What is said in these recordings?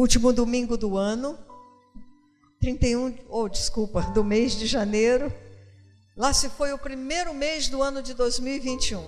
último domingo do ano, 31, ou oh, desculpa, do mês de janeiro. Lá se foi o primeiro mês do ano de 2021.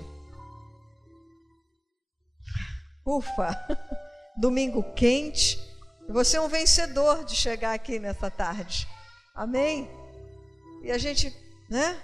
Ufa! Domingo quente. Você é um vencedor de chegar aqui nessa tarde. Amém? E a gente, né?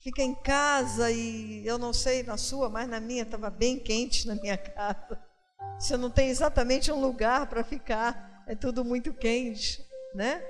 Fica em casa e eu não sei na sua, mas na minha estava bem quente na minha casa. Você não tem exatamente um lugar para ficar, é tudo muito quente, né?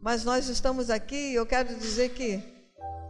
Mas nós estamos aqui e eu quero dizer que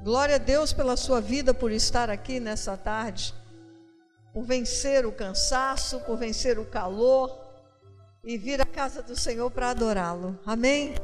glória a Deus pela sua vida por estar aqui nessa tarde, por vencer o cansaço, por vencer o calor e vir à casa do Senhor para adorá-lo. Amém?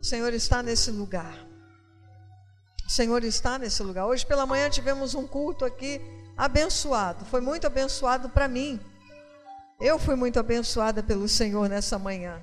O Senhor está nesse lugar. O Senhor está nesse lugar. Hoje pela manhã tivemos um culto aqui abençoado. Foi muito abençoado para mim. Eu fui muito abençoada pelo Senhor nessa manhã.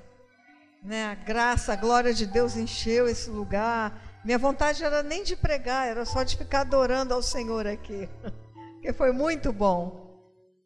Né? A graça, a glória de Deus encheu esse lugar. Minha vontade era nem de pregar, era só de ficar adorando ao Senhor aqui. Porque foi muito bom.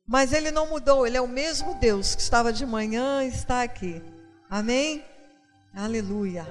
Mas ele não mudou, ele é o mesmo Deus que estava de manhã e está aqui. Amém? Aleluia.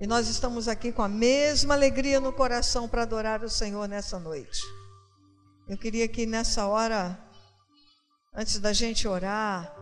E nós estamos aqui com a mesma alegria no coração para adorar o Senhor nessa noite. Eu queria que nessa hora antes da gente orar,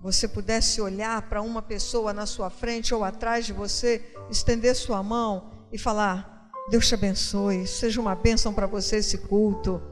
você pudesse olhar para uma pessoa na sua frente ou atrás de você, estender sua mão e falar: Deus te abençoe, seja uma bênção para você esse culto.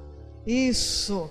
Isso,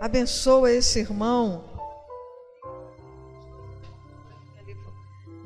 abençoa esse irmão.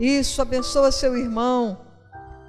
Isso, abençoa seu irmão.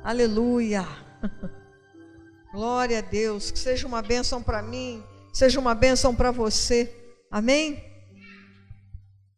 Aleluia. Glória a Deus. Que seja uma bênção para mim, seja uma bênção para você. Amém?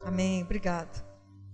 Amém. Obrigado.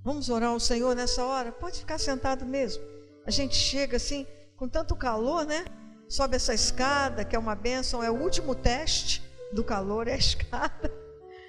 Vamos orar ao Senhor nessa hora? Pode ficar sentado mesmo. A gente chega assim, com tanto calor, né? Sobe essa escada, que é uma bênção, é o último teste do calor, é a escada.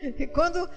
E quando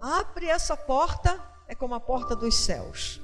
abre essa porta, é como a porta dos céus.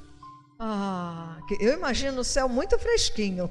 Ah, eu imagino o céu muito fresquinho.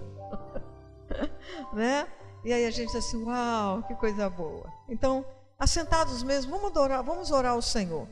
né? E aí a gente diz assim, uau, que coisa boa. Então, assentados mesmo, vamos orar, vamos orar ao Senhor.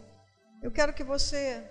Eu quero que você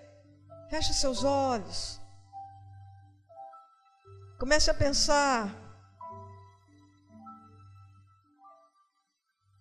feche seus olhos. Comece a pensar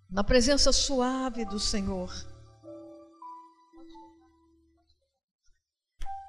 na presença suave do Senhor.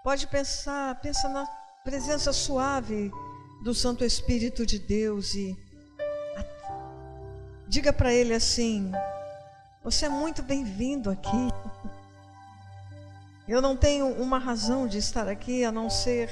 Pode pensar, pensa na presença suave do Santo Espírito de Deus e diga para ele assim: Você é muito bem-vindo aqui. Eu não tenho uma razão de estar aqui a não ser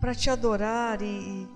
para te adorar e,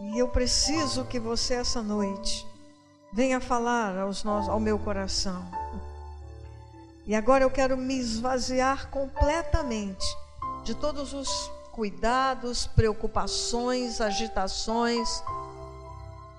e eu preciso que você essa noite venha falar aos nós, ao meu coração. E agora eu quero me esvaziar completamente de todos os cuidados, preocupações, agitações.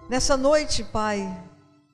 Nessa noite, Pai,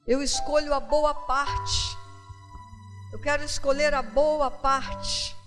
eu escolho a boa parte eu quero escolher a boa parte,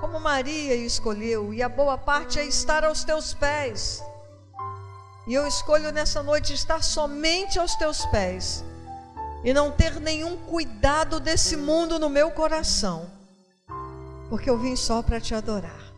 como Maria escolheu, e a boa parte é estar aos teus pés. E eu escolho nessa noite estar somente aos teus pés e não ter nenhum cuidado desse mundo no meu coração, porque eu vim só para te adorar.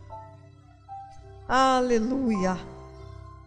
Aleluia.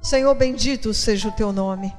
Senhor, bendito seja o teu nome.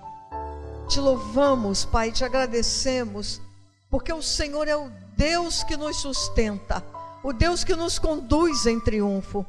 Te louvamos, Pai, te agradecemos, porque o Senhor é o Deus que nos sustenta, o Deus que nos conduz em triunfo.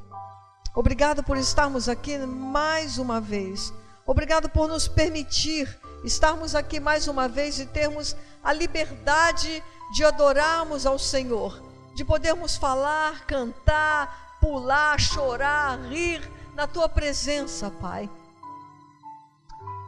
Obrigado por estarmos aqui mais uma vez. Obrigado por nos permitir estarmos aqui mais uma vez e termos a liberdade de adorarmos ao Senhor, de podermos falar, cantar, pular, chorar, rir na tua presença, Pai.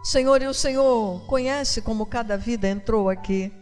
Senhor, e o Senhor conhece como cada vida entrou aqui.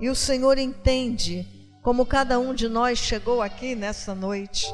E o Senhor entende como cada um de nós chegou aqui nessa noite.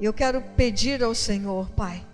Eu quero pedir ao Senhor, Pai.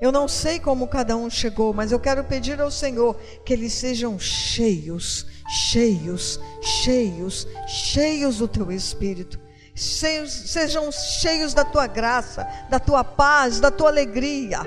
Eu não sei como cada um chegou, mas eu quero pedir ao Senhor que eles sejam cheios, cheios, cheios, cheios do teu espírito. Cheios, sejam cheios da tua graça, da tua paz, da tua alegria.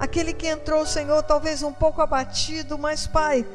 Aquele que entrou, Senhor, talvez um pouco abatido, mas Pai,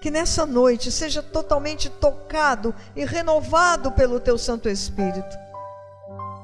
que nessa noite seja totalmente tocado e renovado pelo teu Santo Espírito.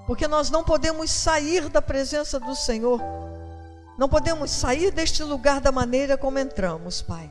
Porque nós não podemos sair da presença do Senhor. Não podemos sair deste lugar da maneira como entramos, Pai.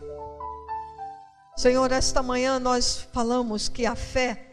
Senhor, esta manhã nós falamos que a fé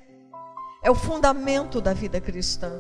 é o fundamento da vida cristã.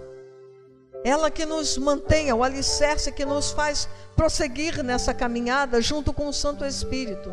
Ela que nos mantém, o alicerce que nos faz prosseguir nessa caminhada junto com o Santo Espírito.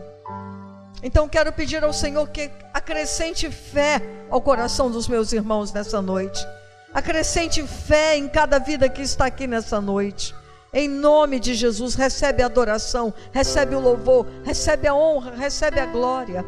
Então quero pedir ao Senhor que acrescente fé ao coração dos meus irmãos nessa noite. Acrescente fé em cada vida que está aqui nessa noite. Em nome de Jesus, recebe a adoração, recebe o louvor, recebe a honra, recebe a glória.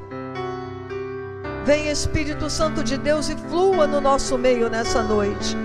Vem Espírito Santo de Deus e flua no nosso meio nessa noite.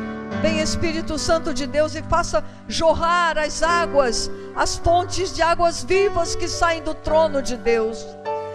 Vem Espírito Santo de Deus e faça jorrar as águas, as fontes de águas vivas que saem do trono de Deus.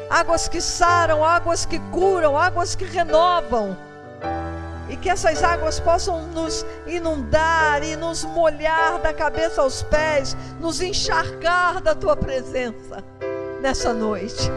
Águas que saram, águas que curam, águas que renovam. E que essas águas possam nos inundar e nos molhar da cabeça aos pés, nos encharcar da tua presença nessa noite.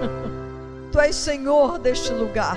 Tu és Senhor deste lugar.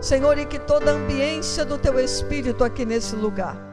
Senhor, e que toda a ambiência do teu espírito aqui nesse lugar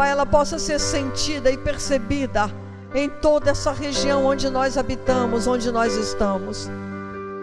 Pai, ela possa ser sentida e percebida em toda essa região onde nós habitamos, onde nós estamos.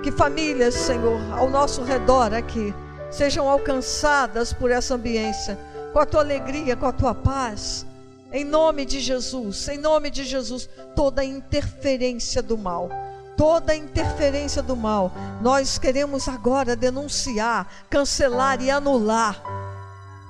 Que famílias, Senhor, ao nosso redor aqui, sejam alcançadas por essa ambiência, com a tua alegria, com a tua paz. Em nome de Jesus, em nome de Jesus, toda interferência do mal, toda interferência do mal, nós queremos agora denunciar, cancelar e anular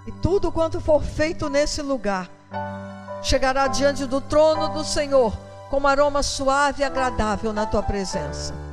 e tudo quanto for feito nesse lugar chegará diante do trono do Senhor como aroma suave e agradável na tua presença.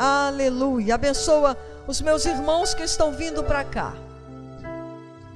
Aleluia. Abençoa os meus irmãos que estão vindo para cá.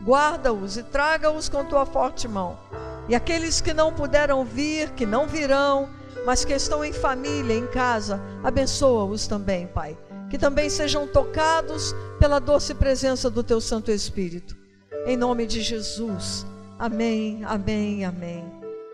Guarda-os e traga-os com tua forte mão. E aqueles que não puderam vir, que não virão, mas que estão em família, em casa, abençoa-os também, Pai. Que também sejam tocados pela doce presença do teu Santo Espírito. Em nome de Jesus. Amém, amém, amém.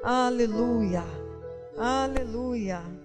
Aleluia, aleluia.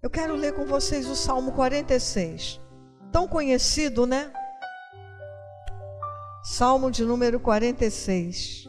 Eu quero ler com vocês o Salmo 46. Tão conhecido, né? Salmo de número 46.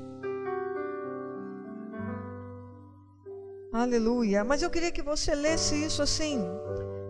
Aleluia. Mas eu queria que você lesse isso assim,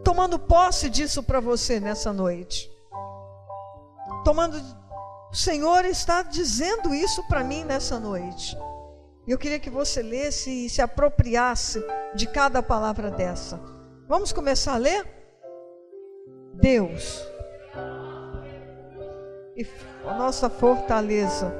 tomando posse disso para você nessa noite. Tomando o Senhor está dizendo isso para mim nessa noite. Eu queria que você lesse e se apropriasse de cada palavra dessa. Vamos começar a ler? Deus, e a nossa fortaleza,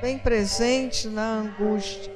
bem presente na angústia.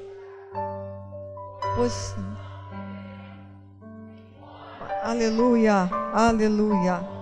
Pois, aleluia, aleluia.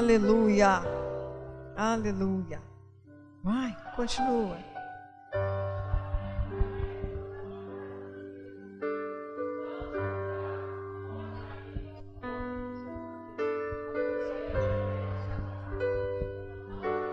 Aleluia. Aleluia. Vai, continua.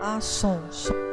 Ah, som, som.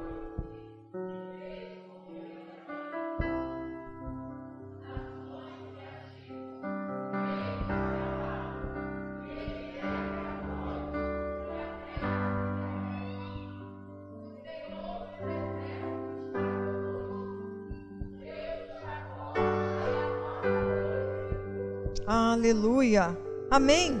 Aleluia. Amém.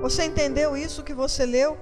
Você entendeu isso que você leu?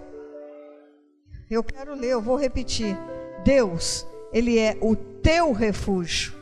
Eu quero ler, eu vou repetir. Deus, Ele é o teu refúgio.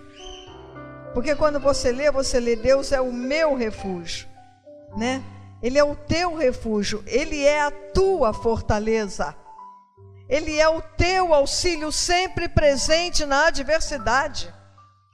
Porque quando você lê, você lê Deus é o meu refúgio, né? Ele é o teu refúgio, ele é a tua fortaleza. Ele é o teu auxílio sempre presente na adversidade.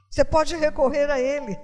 Você pode recorrer a ele.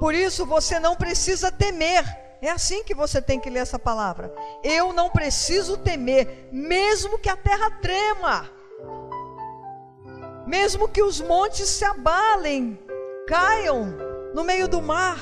Por isso você não precisa temer. É assim que você tem que ler essa palavra. Eu não preciso temer, mesmo que a terra trema, mesmo que os montes se abalem, caiam no meio do mar.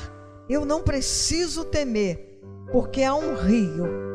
Eu não preciso temer, porque há um rio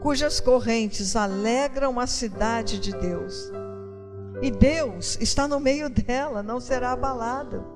cujas correntes alegram a cidade de Deus. E Deus está no meio dela, não será abalado.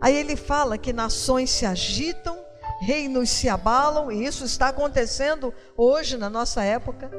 Aí ele fala que nações se agitam, reinos se abalam, e isso está acontecendo hoje na nossa época.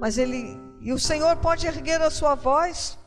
Mas ele e o Senhor pode erguer a sua voz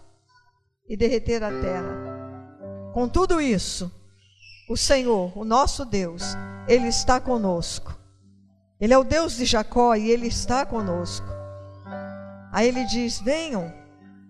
e derreter a terra. Com tudo isso, o Senhor, o nosso Deus, ele está conosco. Ele é o Deus de Jacó e ele está conosco. Aí ele diz: "Venham".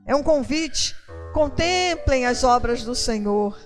É um convite. Contemplem as obras do Senhor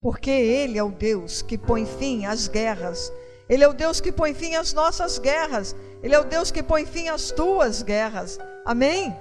porque Ele é o Deus que põe fim às guerras. Ele é o Deus que põe fim às nossas guerras. Ele é o Deus que põe fim às tuas guerras. Amém?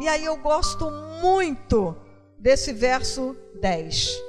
E aí eu gosto muito desse verso 10.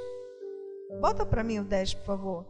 Bota para mim o 10, por favor.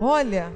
Olha,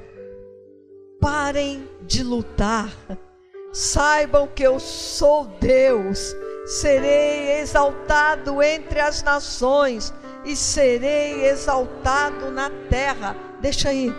parem de lutar. Saibam que eu sou Deus serei exaltado entre as nações e serei exaltado na terra. Deixa aí.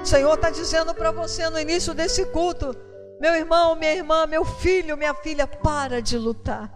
O Senhor está dizendo para você no início desse culto: meu irmão, minha irmã, meu filho, minha filha, para de lutar.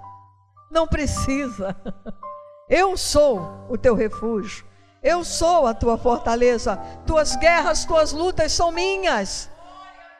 Não precisa. Eu sou o teu refúgio. Eu sou a tua fortaleza. Tuas guerras, tuas lutas são minhas.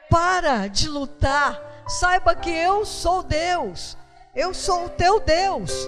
Para de lutar. Saiba que eu sou Deus. Eu sou o teu Deus.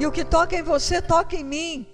E o que toca em você, toca em mim.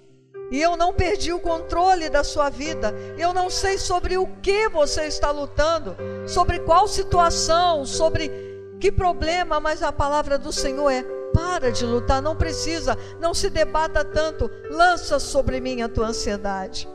E eu não perdi o controle da sua vida. Eu não sei sobre o que você está lutando, sobre qual situação, sobre que problema, mas a palavra do Senhor é: para de lutar, não precisa, não se debata tanto, lança sobre mim a tua ansiedade.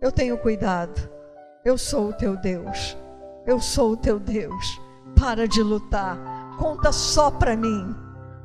Eu tenho cuidado. Eu sou o teu Deus. Eu sou o teu Deus. Para de lutar conta só para mim.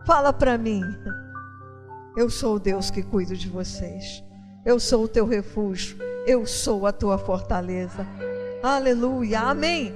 Fala para mim. Eu sou o Deus que cuido de vocês. Eu sou o teu refúgio. Eu sou a tua fortaleza. Aleluia. Amém.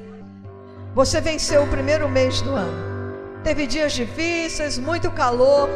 Você venceu o primeiro mês do ano. Teve dias difíceis, muito calor,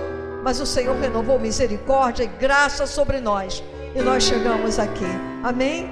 mas o Senhor renovou misericórdia e graça sobre nós. E nós chegamos aqui. Amém.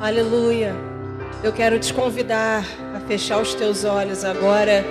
Aleluia. Eu quero te convidar a fechar os teus olhos agora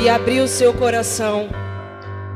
e abrir o seu coração.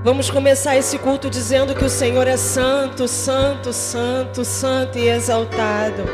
Vamos começar esse culto dizendo que o Senhor é santo, santo, santo, santo e exaltado.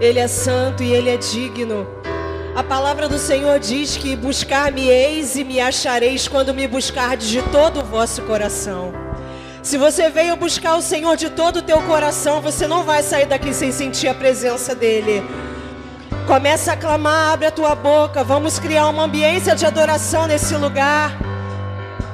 Ele é santo e ele é digno. A palavra do Senhor diz que buscar-me-eis e me achareis quando me buscardes de todo o vosso coração. Se você veio buscar o Senhor de todo o teu coração, você não vai sair daqui sem sentir a presença dele. Começa a clamar, abre a tua boca. Vamos criar uma ambiência de adoração nesse lugar.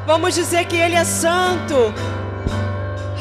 Vamos dizer que Ele é santo.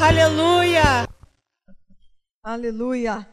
Aleluia. Aleluia.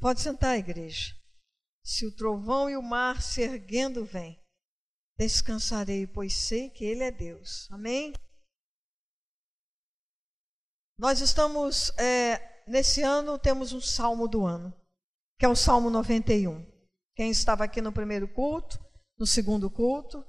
Pode sentar, igreja. Se o trovão e o mar se erguendo vem, descansarei, pois sei que Ele é Deus. Amém? Nós estamos, é, nesse ano, temos um salmo do ano que é o Salmo 91. Quem estava aqui no primeiro culto, no segundo culto,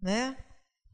né?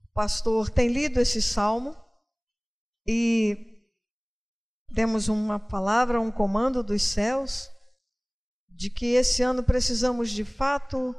O pastor tem lido esse salmo e temos uma palavra, um comando dos céus de que esse ano precisamos de fato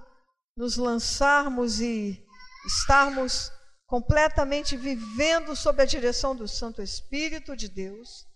nos lançarmos e estarmos completamente vivendo sob a direção do Santo Espírito de Deus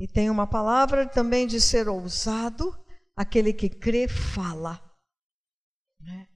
e tem uma palavra também de ser ousado, aquele que crê, fala. Né?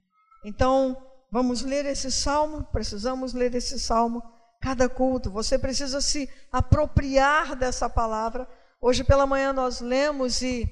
Então, vamos ler esse salmo, precisamos ler esse salmo cada culto. Você precisa se apropriar dessa palavra. Hoje pela manhã nós lemos e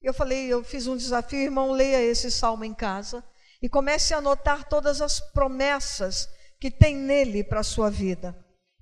eu falei, eu fiz um desafio, irmão, leia esse salmo em casa e comece a anotar todas as promessas que tem nele para a sua vida.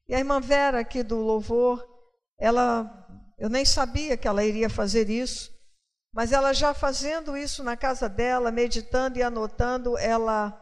E a irmã Vera aqui do louvor, ela eu nem sabia que ela iria fazer isso, mas ela já fazendo isso na casa dela, meditando e anotando, ela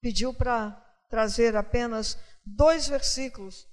pediu para trazer apenas dois versículos,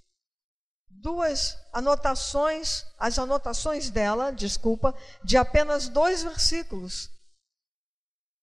duas anotações, as anotações dela, desculpa, de apenas dois versículos.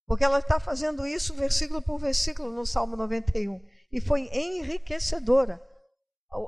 Porque ela está fazendo isso versículo por versículo no Salmo 91. E foi enriquecedora.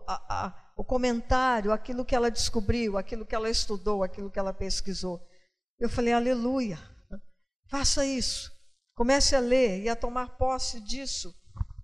A, a, o comentário, aquilo que ela descobriu, aquilo que ela estudou, aquilo que ela pesquisou. Eu falei, aleluia, faça isso. Comece a ler e a tomar posse disso,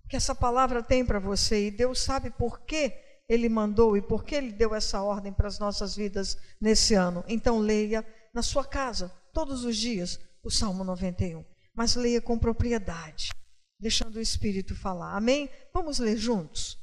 que essa palavra tem para você e Deus sabe por que ele mandou e por que ele deu essa ordem para as nossas vidas nesse ano. Então leia na sua casa todos os dias o Salmo 91, mas leia com propriedade, deixando o Espírito falar. Amém? Vamos ler juntos.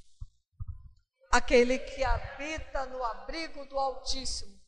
Aquele que habita no abrigo do Altíssimo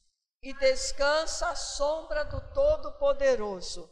e descansa à sombra do Todo-Poderoso,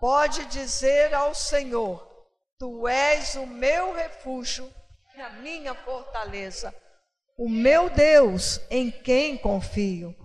pode dizer ao Senhor: Tu és o meu refúgio e a minha fortaleza, o meu Deus em quem confio.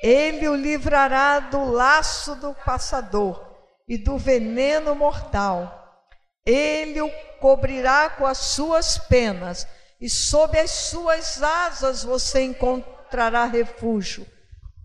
Ele o livrará do laço do passador e do veneno mortal. Ele o cobrirá com as suas penas, e sob as suas asas você encontrará refúgio.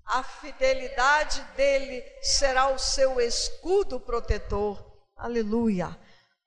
A fidelidade dele será o seu escudo protetor. Aleluia.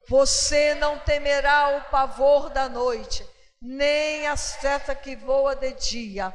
Você não temerá o pavor da noite, nem a seta que voa de dia,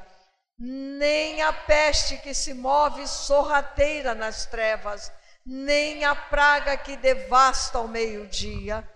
nem a peste que se move sorrateira nas trevas, nem a praga que devasta ao meio-dia.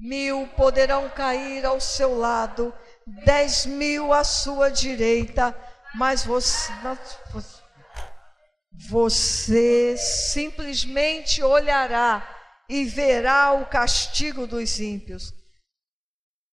Mil poderão cair ao seu lado, dez mil à sua direita, mas você, você simplesmente olhará e verá o castigo dos ímpios.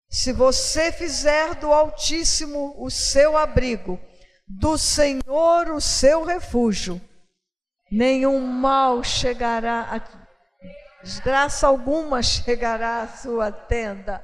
Se você fizer do Altíssimo o seu abrigo, do Senhor o seu refúgio, nenhum mal chegará, a, desgraça alguma chegará à sua tenda,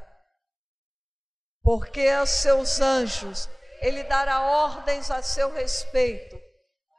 porque aos seus anjos ele dará ordens a seu respeito,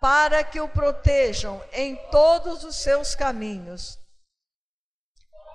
para que o protejam em todos os seus caminhos.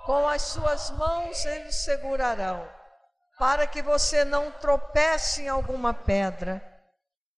Com as suas mãos eles segurarão, para que você não tropece em alguma pedra.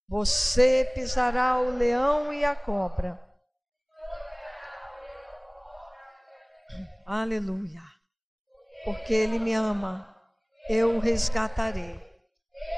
Você pisará o leão e a cobra. Aleluia. Porque ele me ama, eu o resgatarei.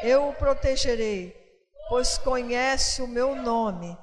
Eu o protegerei, pois conhece o meu nome.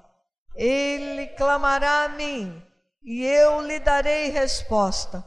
Ele clamará a mim, e eu lhe darei resposta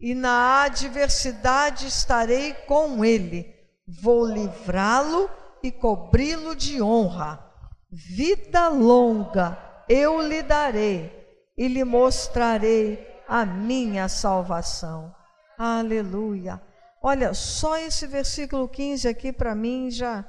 e na adversidade estarei com ele. Vou livrá-lo e cobri-lo de honra. Vida longa eu lhe darei e lhe mostrarei a minha salvação. Aleluia. Olha, só esse versículo 15 aqui para mim já.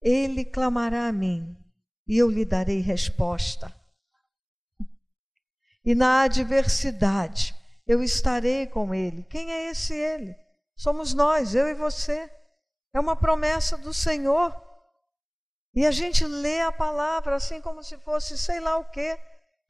Ele clamará a mim e eu lhe darei resposta. E na adversidade, eu estarei com ele. Quem é esse ele? Somos nós, eu e você. É uma promessa do Senhor. E a gente lê a palavra assim como se fosse sei lá o quê,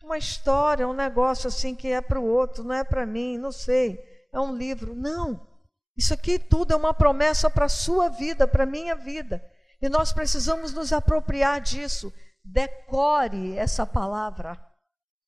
uma história, um negócio assim que é para o outro, não é para mim, não sei. É um livro. Não. Isso aqui tudo é uma promessa para a sua vida, para a minha vida. E nós precisamos nos apropriar disso. Decore essa palavra.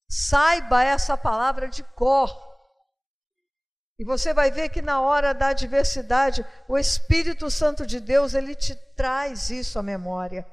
Saiba essa palavra de cor. E você vai ver que na hora da adversidade, o Espírito Santo de Deus, ele te traz isso à memória.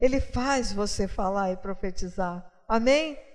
Ele faz você falar e profetizar. Amém?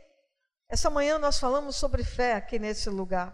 Essa manhã nós falamos sobre fé aqui nesse lugar.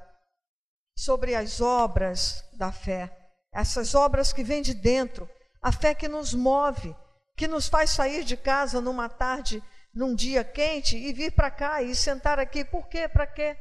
Sobre as obras da fé. Essas obras que vêm de dentro. A fé que nos move, que nos faz sair de casa numa tarde, num dia quente e vir para cá e sentar aqui. Por quê? Para quê?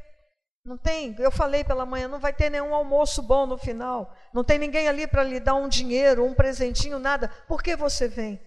Não tem, eu falei pela manhã, não vai ter nenhum almoço bom no final. Não tem ninguém ali para lhe dar um dinheiro, um presentinho, nada. Por que você vem?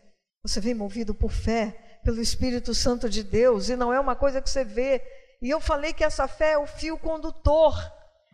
Você vem movido por fé, pelo Espírito Santo de Deus, e não é uma coisa que você vê. E eu falei que essa fé é o fio condutor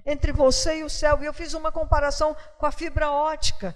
entre você e o céu. E eu fiz uma comparação com a fibra ótica,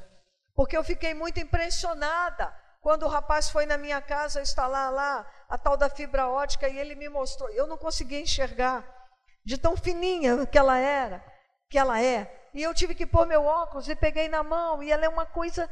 porque eu fiquei muito impressionada quando o rapaz foi na minha casa instalar lá a tal da fibra ótica e ele me mostrou. Eu não conseguia enxergar de tão fininha que ela era, que ela é. E eu tive que pôr meu óculos e peguei na mão, e ela é uma coisa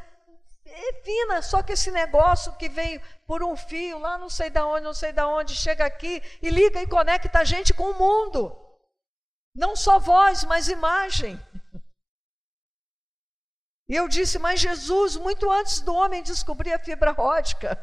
é fina, só que esse negócio que veio por um fio, lá não sei da onde, não sei da onde, chega aqui e liga e conecta a gente com o mundo. Não só voz, mas imagem. E eu disse, mas Jesus, muito antes do homem descobrir a fibra ótica,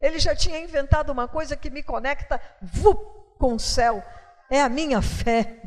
ele já tinha inventado uma coisa que me conecta vup, com o céu é a minha fé.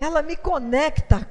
Ela me conecta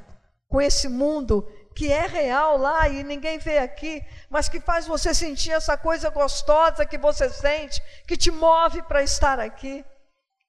com esse mundo que é real lá e ninguém vê aqui, mas que faz você sentir essa coisa gostosa que você sente, que te move para estar aqui.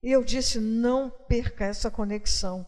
E eu disse: não perca essa conexão.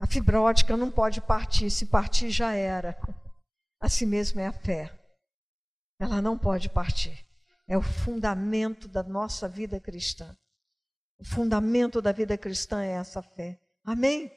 A fibra ótica não pode partir, se partir já era. Assim mesmo é a fé. Ela não pode partir. É o fundamento da nossa vida cristã. O fundamento da vida cristã é essa fé. Amém?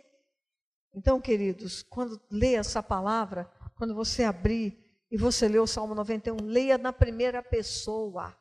Então, queridos, quando lê essa palavra, quando você abrir e você lê o Salmo 91, leia na primeira pessoa.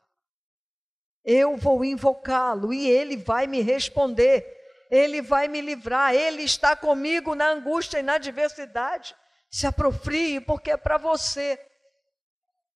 Eu vou invocá-lo e ele vai me responder. Ele vai me livrar. Ele está comigo na angústia e na adversidade. Se aproprie, porque é para você.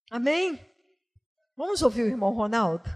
Amém? Vamos ouvir o irmão Ronaldo?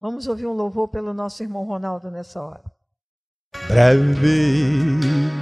Vamos ouvir um louvor pelo nosso irmão Ronaldo nessa hora. Breve,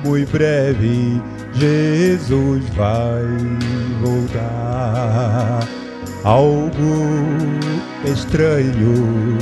muito breve, Jesus vai voltar. Algo estranho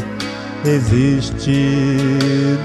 existe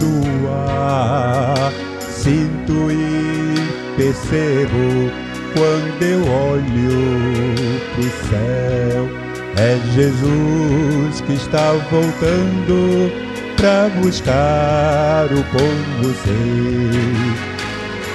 no ar. Sinto e percebo quando eu olho pro céu. É Jesus que está voltando pra buscar o povo seu.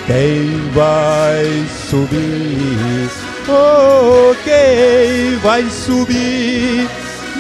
Quem vai subir? Oh, quem vai subir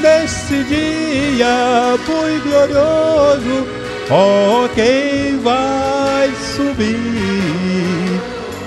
nesse dia muito glorioso? Oh, quem vai subir?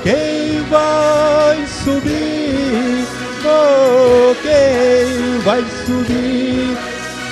Quem vai subir? Oh, quem vai subir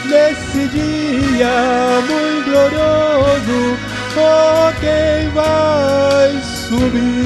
nesse dia muito glorioso? Oh, quem vai subir?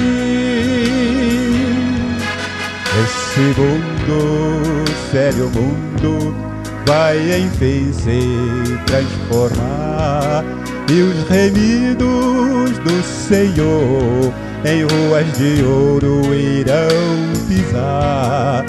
Esse mundo, sério mundo, vai enfim se transformar e os remidos do Senhor em ruas de ouro irão pisar.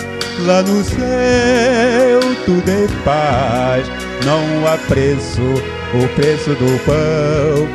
Lá no céu tudo é paz, não há preço, o preço do pão,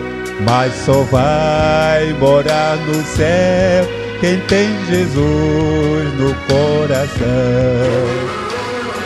mas só vai morar no céu quem tem Jesus no coração.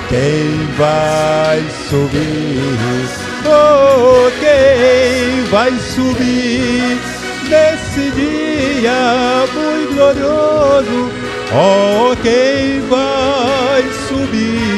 Quem vai subir? Oh, quem vai subir nesse dia muito glorioso? Oh, quem vai subir?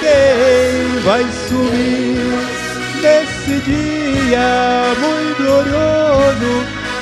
Quem vai subir nesse dia muito glorioso?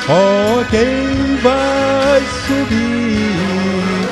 Oh, quem vai subir?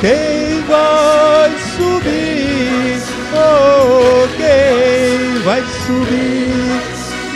Quem vai subir? Oh, quem vai subir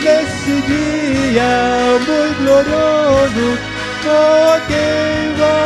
nesse dia muito glorioso? Oh, quem vai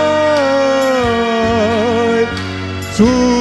subir?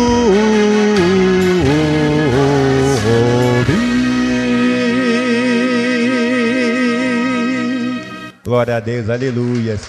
Glória a Deus, aleluias.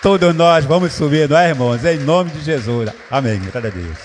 Todos nós vamos subir, não é, irmãos? Em nome de Jesus. Amém. Glória a Deus.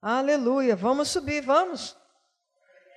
Aleluia. Vamos subir, vamos.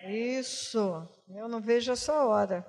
Isso. Eu não vejo essa hora.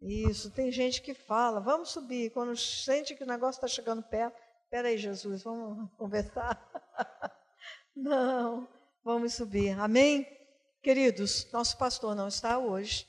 Isso. Tem gente que fala, vamos subir. Quando sente que o negócio está chegando perto, espera aí, Jesus, vamos conversar. Não, vamos subir. Amém? Queridos, nosso pastor não está hoje.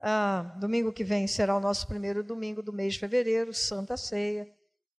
Ah, domingo que vem será o nosso primeiro domingo do mês de fevereiro, Santa Ceia.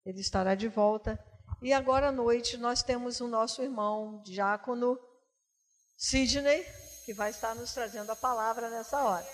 Ele estará de volta. E agora à noite nós temos o nosso irmão diácono Sidney, que vai estar nos trazendo a palavra nessa hora.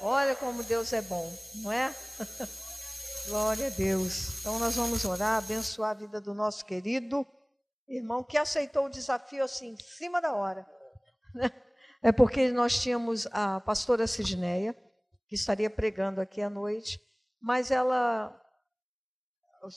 Olha como Deus é bom, não é? Glória a Deus. Então nós vamos orar, abençoar a vida do nosso querido irmão que aceitou o desafio assim, em cima da hora. É porque nós tínhamos a pastora Sidneia, que estaria pregando aqui à noite, mas ela,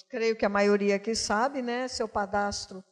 creio que a maioria aqui sabe, né? Seu padastro,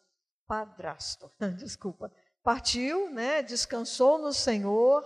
padrasto, desculpa, partiu, né? Descansou no Senhor.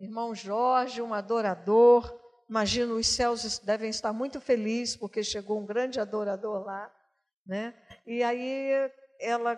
Irmão Jorge, um adorador. Imagino os céus devem estar muito felizes porque chegou um grande adorador lá, né? E aí ela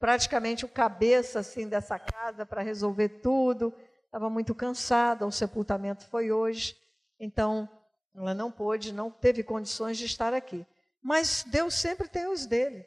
praticamente o cabeça assim dessa casa para resolver tudo. Estava muito cansada, o sepultamento foi hoje, então ela não pôde, não teve condições de estar aqui. Mas Deus sempre tem os dele.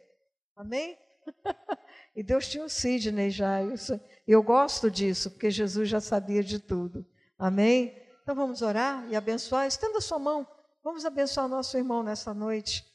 Amém? e Deus tinha o Sidney já. Isso, eu gosto disso, porque Jesus já sabia de tudo. Amém? Então vamos orar e abençoar. Estenda sua mão. Vamos abençoar nosso irmão nessa noite.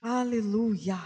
Aleluia.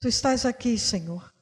Tu estás aqui, Senhor.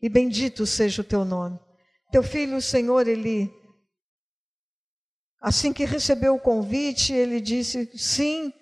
E bendito seja o teu nome. Teu filho, Senhor, ele assim que recebeu o convite, ele disse: "Sim,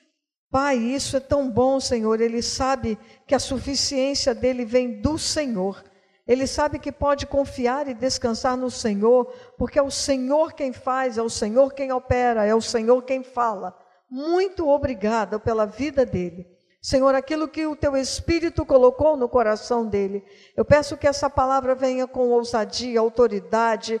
Pai, isso é tão bom, Senhor. Ele sabe que a suficiência dele vem do Senhor. Ele sabe que pode confiar e descansar no Senhor, porque é o Senhor quem faz, é o Senhor quem opera, é o Senhor quem fala. Muito obrigada pela vida dele. Senhor, aquilo que o teu Espírito colocou no coração dele. Eu peço que essa palavra venha com ousadia, autoridade,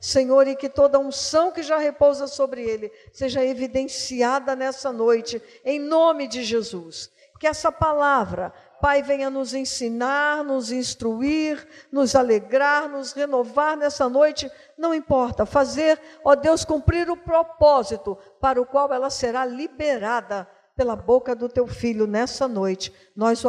Senhor, e que toda unção que já repousa sobre ele seja evidenciada nessa noite, em nome de Jesus. Que essa palavra, Pai, venha nos ensinar, nos instruir, nos alegrar, nos renovar nessa noite, não importa, fazer, ó Deus, cumprir o propósito para o qual ela será liberada pela boca do teu filho nessa noite. Nós o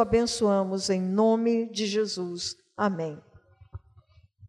abençoamos em nome de Jesus. Amém.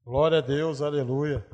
Glória a Deus, aleluia.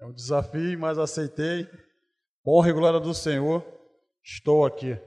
É um desafio, mas aceitei. Honra e glória do Senhor. Estou aqui.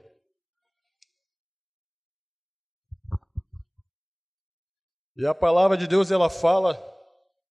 E a palavra de Deus ela fala: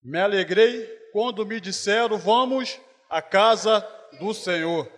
Me alegrei quando me disseram, vamos à casa do Senhor.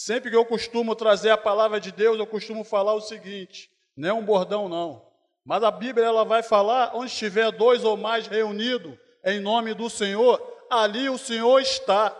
Sempre que eu costumo trazer a palavra de Deus, eu costumo falar o seguinte: não é um bordão, não. Mas a Bíblia ela vai falar: onde estiver dois ou mais reunidos em nome do Senhor, ali o Senhor está.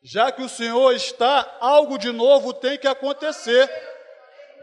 Já que o Senhor está, algo de novo tem que acontecer.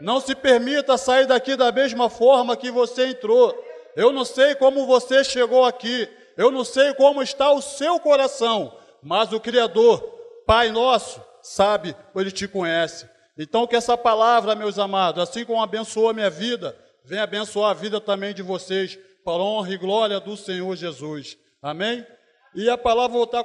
Não se permita sair daqui da mesma forma que você entrou. Eu não sei como você chegou aqui, eu não sei como está o seu coração, mas o Criador, Pai nosso, sabe, ele te conhece. Então, que essa palavra, meus amados, assim como abençoou a minha vida, venha abençoar a vida também de vocês, para a honra e glória do Senhor Jesus. Amém? E a palavra vou estar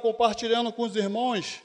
compartilhando com os irmãos,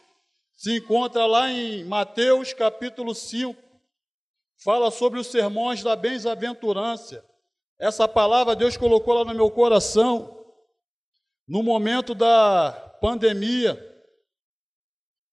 se encontra lá em Mateus capítulo 5, fala sobre os sermões da bem-aventurança. Essa palavra Deus colocou lá no meu coração, no momento da pandemia,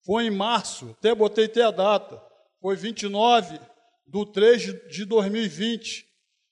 foi em março, até botei até a data, foi 29 do 3 de 2020.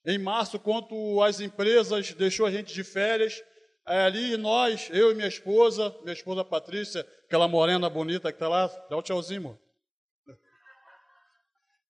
Em março, quando as empresas deixou a gente de férias, ali nós, eu e minha esposa, minha esposa Patrícia, aquela morena bonita que está lá, dá um tchauzinho, amor.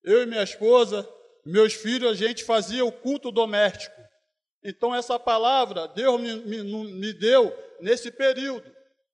Eu e minha esposa, meus filhos, a gente fazia o culto doméstico. Então, essa palavra Deus me, me, me deu nesse período.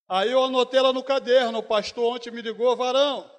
Aí eu anotei lá no caderno, o pastor ontem me ligou, varão,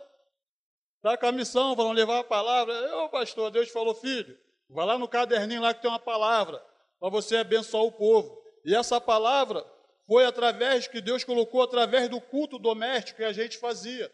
está com a missão, vão levar a palavra. Eu, pastor, Deus falou, filho, vai lá no caderninho lá que tem uma palavra, para você abençoar o povo. E essa palavra foi através que Deus colocou através do culto doméstico que a gente fazia.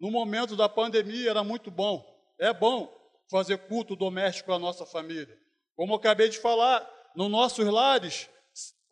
No momento da pandemia era muito bom. É bom fazer culto doméstico com a nossa família. Como eu acabei de falar, nos nossos lares,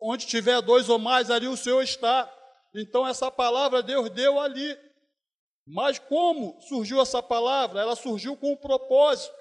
onde tiver dois ou mais, ali o Senhor está. Então, essa palavra Deus deu ali. Mas como surgiu essa palavra? Ela surgiu com um propósito.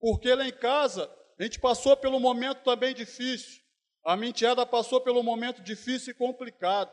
Porque lá em casa, a gente passou pelo momento também difícil. A menteada passou pelo momento difícil e complicado.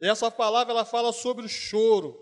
E essa palavra ela fala sobre o choro.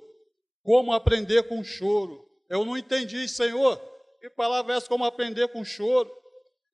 Como aprender com o choro. Eu não entendi, Senhor, que palavra é essa, como aprender com choro?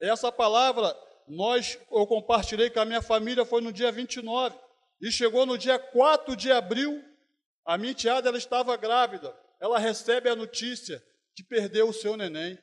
Essa palavra, nós, eu compartilhei com a minha família, foi no dia 29. E chegou no dia 4 de abril, a minha enteada ela estava grávida. Ela recebe a notícia de perder o seu neném.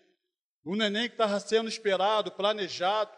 O neném que estava sendo esperado, planejado.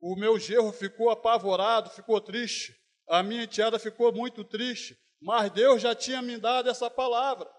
O meu gerro ficou apavorado, ficou triste. A minha enteada ficou muito triste. Mas Deus já tinha me dado essa palavra.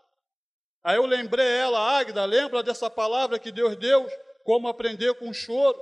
Aí eu lembrei ela, Águida, lembra dessa palavra que Deus deu? Como aprender com choro.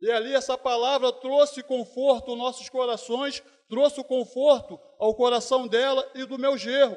E ali essa palavra trouxe conforto aos nossos corações, trouxe o conforto ao coração dela e do meu gerro.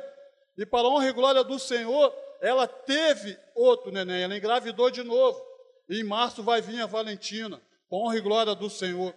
E para a honra e glória do Senhor, ela teve outro neném, ela engravidou de novo. E em março vai vir a Valentina, para a honra e glória do Senhor.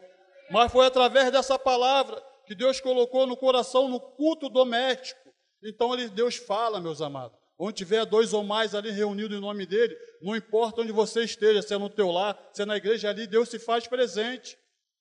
Mas foi através dessa palavra que Deus colocou no coração no culto doméstico. Então ele, Deus fala, meus amados. Onde tiver dois ou mais ali reunidos em nome dele, não importa onde você esteja, se é no teu lar, se é na igreja ali, Deus se faz presente.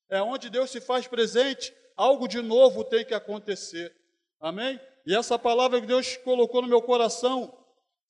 É onde Deus se faz presente, algo de novo tem que acontecer. Amém? E essa palavra que Deus colocou no meu coração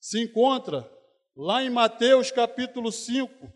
se encontra lá em Mateus capítulo 5.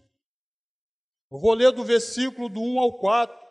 Eu vou ler do versículo do 1 ao 4.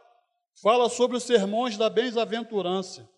Fala sobre os sermões da bem-aventurança.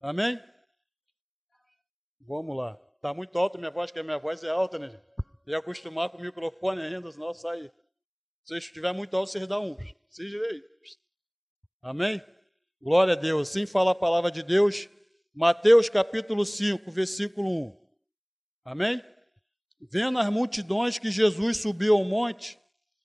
Amém? Vamos lá. Está muito alta minha voz, que a minha voz é alta, né? E acostumar com o microfone ainda, senão sai. Se estiver muito alto, vocês dão um. Se direito. Amém? Glória a Deus. Sim fala a palavra de Deus. Mateus capítulo 5, versículo 1. Amém? Vendo as multidões que Jesus subiu ao monte,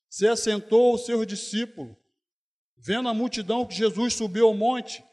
se assentou os seus discípulos. Vendo a multidão que Jesus subiu ao monte,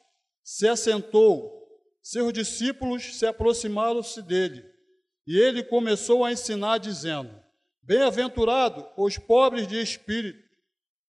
se assentou. Seus discípulos se aproximaram-se dele. E ele começou a ensinar, dizendo: Bem-aventurado os pobres de espírito,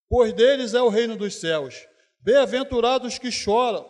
pois deles é o reino dos céus. Bem-aventurados que choram.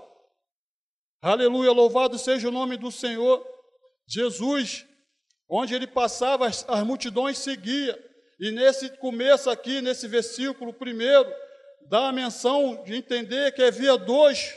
Aleluia, louvado seja o nome do Senhor. Jesus, onde ele passava, as, as multidões seguia. E nesse começo aqui, nesse versículo primeiro, dá a menção de entender que havia dois: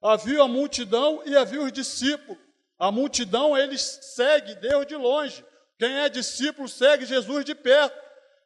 havia a multidão e havia os discípulos. A multidão, eles segue Deus de longe. Quem é discípulo segue Jesus de perto.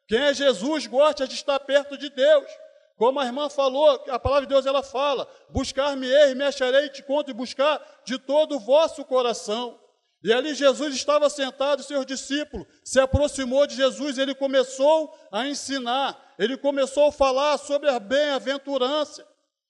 Quem é Jesus gosta de estar perto de Deus. Como a irmã falou, a palavra de Deus ela fala: buscar-me-ei, me acharei, te conto e buscar de todo o vosso coração. E ali Jesus estava sentado, seus discípulos se aproximou de Jesus, ele começou a ensinar, ele começou a falar sobre a bem-aventurança.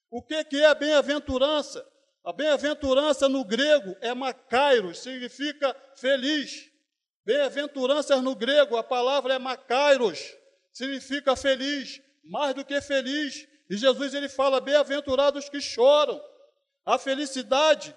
O que, que é a bem-aventurança? A bem-aventurança no grego é makairos, significa feliz. Bem-aventuranças no grego, a palavra é makairos, significa feliz, mais do que feliz. E Jesus ele fala: bem-aventurados que choram. A felicidade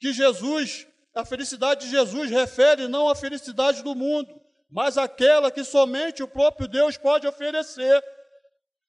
que Jesus, a felicidade de Jesus refere não à felicidade do mundo, mas aquela que somente o próprio Deus pode oferecer.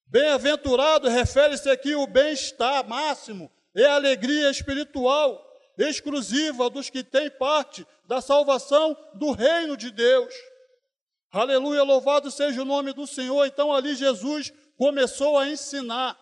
Bem-aventurado refere-se aqui ao bem-estar máximo, é a alegria espiritual exclusiva dos que têm parte da salvação do reino de Deus. Aleluia, louvado seja o nome do Senhor. Então ali Jesus começou a ensinar.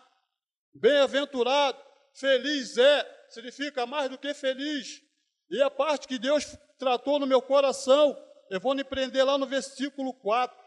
Bem-aventurado, feliz é, significa mais do que feliz. E a parte que Deus tratou no meu coração, eu vou me prender lá no versículo 4.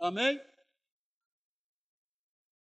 Amém?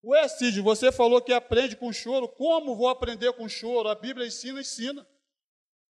Ué, Cid, você falou que aprende com choro. Como vou aprender com choro? A Bíblia ensina, ensina.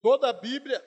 Toda a Bíblia,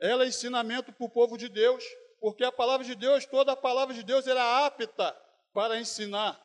ela é ensinamento para o povo de Deus. Porque a palavra de Deus, toda a palavra de Deus era apta para ensinar,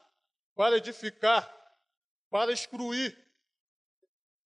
para edificar, para excluir.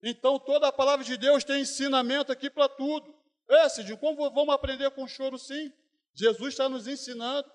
Então, toda a palavra de Deus tem ensinamento aqui para tudo. É, Cid, como vamos aprender com choro sim? Jesus está nos ensinando.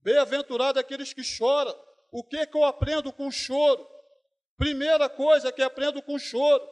Bem-aventurado aqueles que choram o que, que eu aprendo com choro? Primeira coisa que aprendo com choro: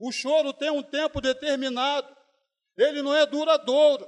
o choro tem um tempo determinado, ele não é duradouro.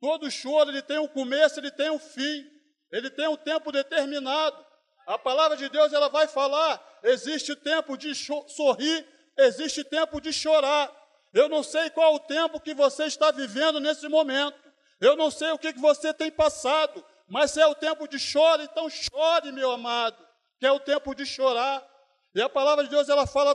Todo choro ele tem um começo, ele tem um fim, ele tem um tempo determinado. A palavra de Deus ela vai falar: existe tempo de sorrir, existe tempo de chorar. Eu não sei qual o tempo que você está vivendo nesse momento. Eu não sei o que, que você tem passado. Mas se é o tempo de choro, então chore, meu amado, que é o tempo de chorar. E a palavra de Deus ela fala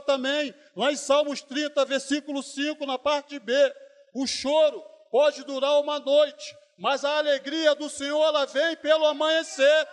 também, lá em Salmos 30, versículo 5, na parte B, o choro pode durar uma noite, mas a alegria do Senhor ela vem pelo amanhecer.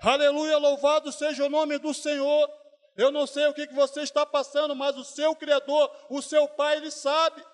Aleluia, louvado seja o nome do Senhor. Eu não sei o que você está passando, mas o seu Criador, o seu Pai, Ele sabe.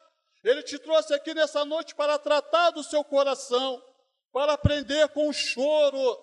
Ele te trouxe aqui nessa noite para tratar do seu coração para aprender com o choro.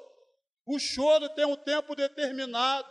O choro tem um tempo determinado.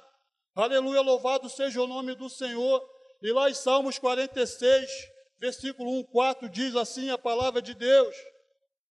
Aleluia, louvado seja o nome do Senhor. E lá em Salmos 46, versículo 1, 4, diz assim a palavra de Deus.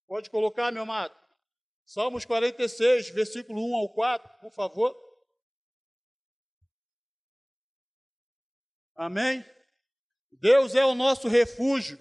Pode colocar, meu amado. Salmos 46, versículo 1 ao 4, por favor. Amém? Deus é o nosso refúgio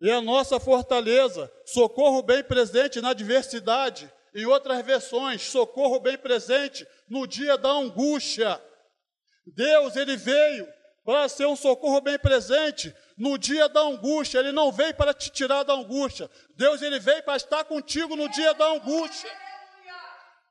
e a nossa fortaleza, socorro bem presente na adversidade. Em outras versões, socorro bem presente no dia da angústia. Deus, ele veio para ser um socorro bem presente no dia da angústia. Ele não veio para te tirar da angústia. Deus, ele veio para estar contigo no dia da angústia.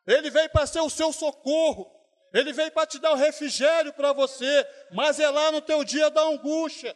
Ele veio para ser o seu socorro. Ele veio para te dar o refrigério para você, mas é lá no teu dia da angústia.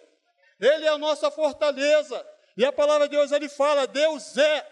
Ele é a nossa fortaleza. E a palavra de Deus ele fala: Deus é.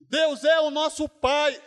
Deus é o nosso Pai.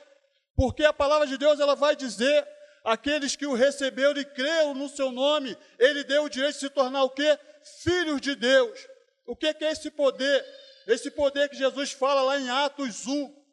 Porque a palavra de Deus ela vai dizer: aqueles que o receberam e creram no seu nome, ele deu o direito de se tornar o quê? Filhos de Deus. O que é esse poder? Esse poder que Jesus fala lá em Atos 1.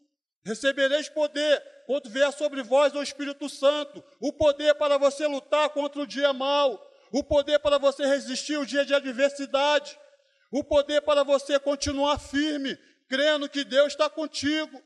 Recebereis poder quando vier sobre vós o Espírito Santo, o poder para você lutar contra o dia mau, o poder para você resistir o dia de adversidade, o poder para você continuar firme, crendo que Deus está contigo.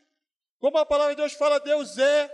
Como a palavra de Deus fala, Deus é,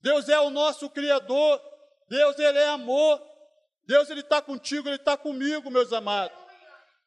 Deus é o nosso Criador, Deus Ele é amor, Deus Ele está contigo, Ele está comigo, meus amados.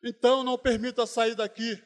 Então não permita sair daqui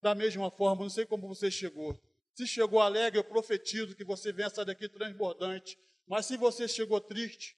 da mesma forma, não sei como você chegou. Se chegou alegre, eu profetizo que você venha sair daqui transbordante. Mas se você chegou triste,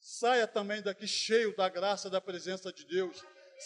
saia também daqui cheio da graça da presença de Deus.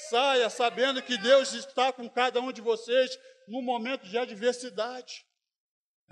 Saia sabendo que Deus está com cada um de vocês no momento de adversidade.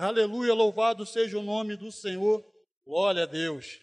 Aleluia, louvado seja o nome do Senhor. Glória a Deus.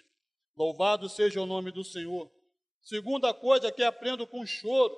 Louvado seja o nome do Senhor. Segunda coisa que aprendo com choro.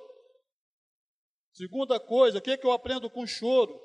Segunda coisa, o que, que eu aprendo com choro?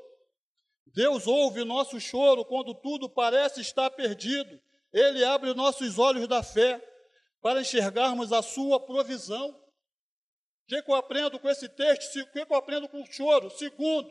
Deus ouve o nosso choro quando tudo parece estar perdido. Ele abre nossos olhos da fé para enxergarmos a sua provisão. O que, que eu aprendo com esse texto? O que, que eu aprendo com o choro? Segundo,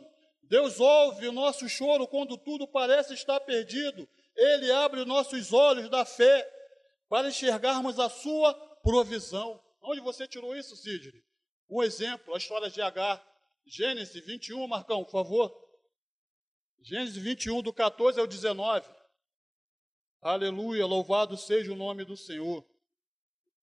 Deus ouve o nosso choro quando tudo parece estar perdido. Ele abre nossos olhos da fé para enxergarmos a sua provisão. Onde você tirou isso, Sidney? Um exemplo, a história de Agar. Gênesis 21, Marcão, por favor. Gênesis 21, do 14 ao 19. Aleluia, louvado seja o nome do Senhor.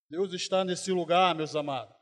Deus está nesse lugar, meus amados.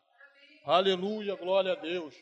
Aleluia, glória a Deus.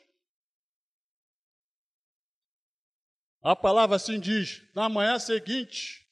A palavra assim diz: na manhã seguinte,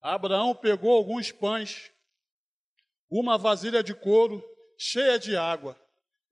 Abraão pegou alguns pães, uma vasilha de couro cheia de água,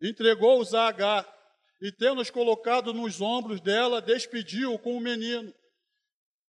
entregou-os a Agar e, tendo-os colocado nos ombros dela, despediu com o menino.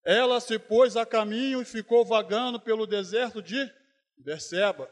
Ela se pôs a caminho e ficou vagando pelo deserto de Berseba.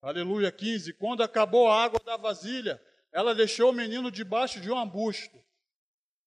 Aleluia 15. Quando acabou a água da vasilha, ela deixou o menino debaixo de um arbusto.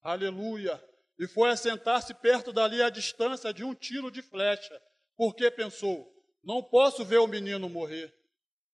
Aleluia. E foi assentar-se perto dali à distância de um tiro de flecha, porque pensou: não posso ver o menino morrer.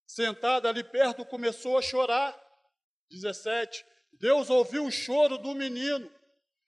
Sentada ali perto, começou a chorar. 17. Deus ouviu o choro do menino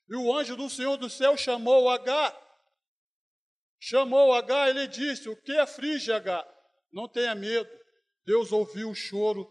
e o anjo do Senhor do céu chamou H. Chamou H, ele disse: O que aflige H? Não tenha medo. Deus ouviu o choro.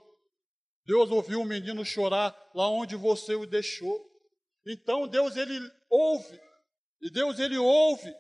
Deus ouviu o menino chorar lá onde você o deixou. Então Deus ele ouve. E Deus ele ouve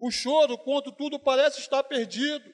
o choro quando tudo parece estar perdido.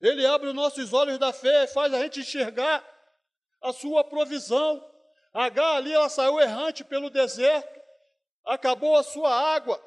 Ele abre os nossos olhos da fé, faz a gente enxergar a sua provisão. H ali ela saiu errante pelo deserto acabou a sua água.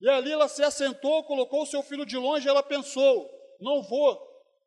E ali ela se assentou, colocou o seu filho de longe, ela pensou: não vou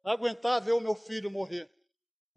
aguentar ver o meu filho morrer.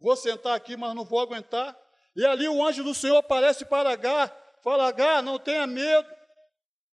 Vou sentar aqui, mas não vou aguentar. E ali o anjo do Senhor aparece para Agar, fala: Agar, não tenha medo,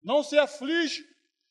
não se aflige.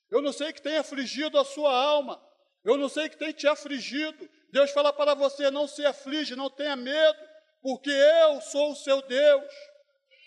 Eu não sei que tem afligido a sua alma, eu não sei que tem te afligido. Deus fala para você: não se aflige, não tenha medo, porque eu sou o seu Deus,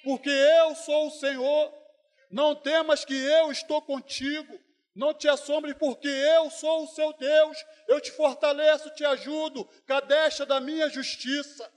porque eu sou o Senhor. Não temas que eu estou contigo. Não te assombres, porque eu sou o seu Deus. Eu te fortaleço, te ajudo, cadecha da minha justiça.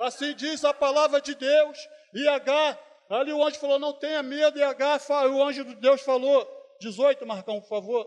Assim diz a palavra de Deus. E H, ali o anjo falou: Não tenha medo. E o anjo de Deus falou: 18, Marcão, por favor.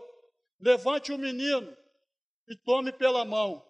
Levante o menino e tome pela mão,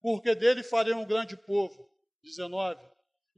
porque dele farei um grande povo. 19.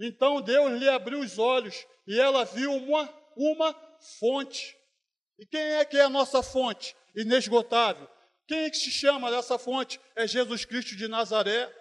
Então Deus lhe abriu os olhos e ela viu uma, uma fonte. E quem é que é a nossa fonte inesgotável? Quem é que se chama dessa fonte? É Jesus Cristo de Nazaré.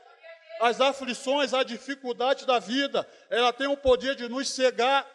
As aflições, a dificuldade da vida, ela tem o poder de nos cegar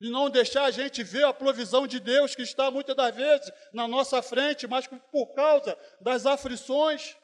e não deixar a gente ver a provisão de Deus que está muitas das vezes na nossa frente, mas por causa das aflições.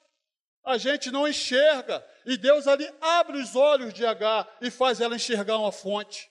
A gente não enxerga. E Deus ali abre os olhos de H e faz ela enxergar uma fonte.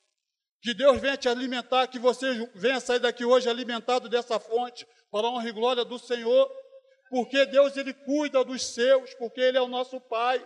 Que Deus venha te alimentar, que você venha sair daqui hoje alimentado dessa fonte, para a honra e glória do Senhor. Porque Deus, Ele cuida dos seus, porque Ele é o nosso Pai.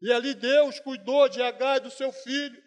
E ali Deus cuidou de H e do seu filho,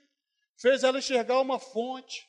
fez ela enxergar uma fonte.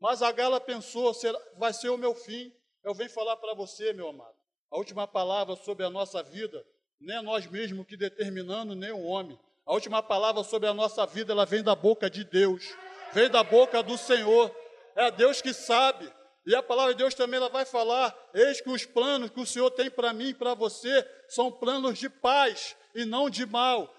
Mas H ela pensou, vai ser o meu fim. Eu venho falar para você, meu amado. A última palavra sobre a nossa vida, nem é nós mesmos que determinando, nem o homem. A última palavra sobre a nossa vida, ela vem da boca de Deus, vem da boca do Senhor. É Deus que sabe. E a palavra de Deus também ela vai falar: eis que os planos que o Senhor tem para mim e para você são planos de paz e não de mal,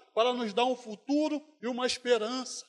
para nos dar um futuro e uma esperança.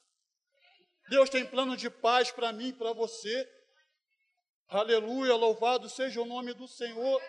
Deus tem plano de paz para mim e para você. Aleluia, louvado seja o nome do Senhor.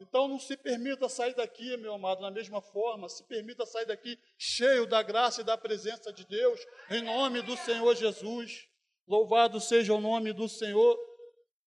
Então não se permita sair daqui, meu amado, na mesma forma, se permita sair daqui cheio da graça e da presença de Deus, em nome do Senhor Jesus. Louvado seja o nome do Senhor.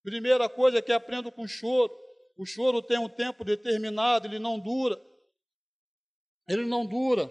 Primeira coisa que aprendo com choro. O choro tem um tempo determinado, ele não dura. Ele não dura.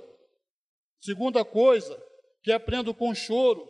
Segunda coisa que aprendo com choro,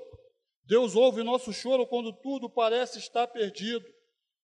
Deus ouve nosso choro quando tudo parece estar perdido.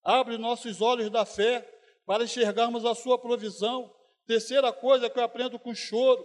Abre nossos olhos da fé para enxergarmos a sua provisão. Terceira coisa que eu aprendo com choro.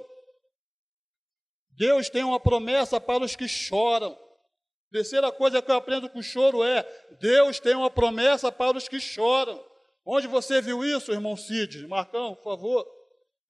Deus tem uma promessa para os que choram. Terceira coisa que eu aprendo com choro é: Deus tem uma promessa para os que choram. Onde você viu isso, irmão Cid? Marcão, por favor.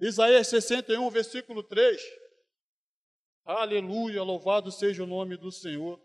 Isaías 61, versículo 3. Aleluia, louvado seja o nome do Senhor.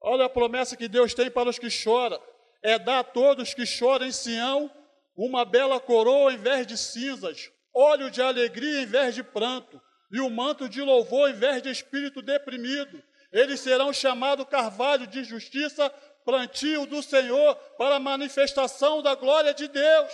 Olha a promessa que Deus tem para os que choram: é dar a todos que choram em Sião uma bela coroa em vez de cinzas, óleo de alegria em vez de pranto, e o manto de louvor em vez de espírito deprimido. Eles serão chamados carvalho de justiça, plantio do Senhor, para a manifestação da glória de Deus.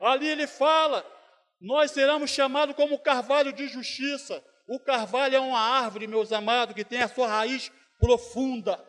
Ali ele fala nós seremos chamados como carvalho de justiça. O carvalho é uma árvore, meus amados, que tem a sua raiz profunda.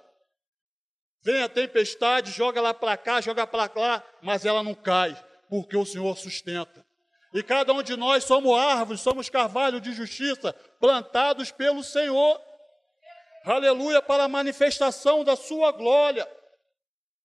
Vem a tempestade, joga lá para cá, joga para lá, mas ela não cai, porque o Senhor sustenta. E cada um de nós somos árvores, somos carvalho de justiça, plantados pelo Senhor. Aleluia, para a manifestação da sua glória.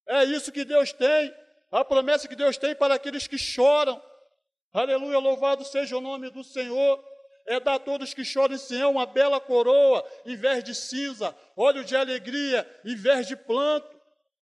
É isso que Deus tem, a promessa que Deus tem para aqueles que choram. Aleluia, louvado seja o nome do Senhor. É dar a todos que choram em Sião uma bela coroa, em vez de cinza, óleo de alegria, em vez de planto,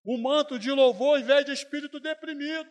o um manto de louvor, em vez de espírito deprimido.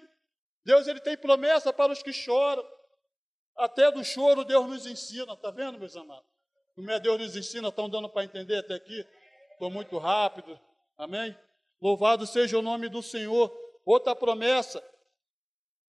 Deus ele tem promessa para os que choram. Até do choro Deus nos ensina, está vendo, meus amados? Como é Deus nos ensina, estão dando para entender até aqui? Estou muito rápido, amém? Louvado seja o nome do Senhor. Outra promessa,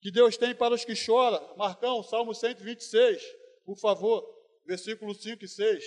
que Deus tem para os que choram. Marcão, Salmo 126, por favor, versículo 5 e 6.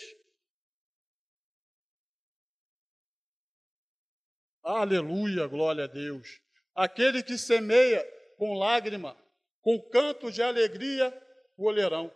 Aleluia, glória a Deus. Aquele que semeia com lágrima, com canto de alegria, colherão.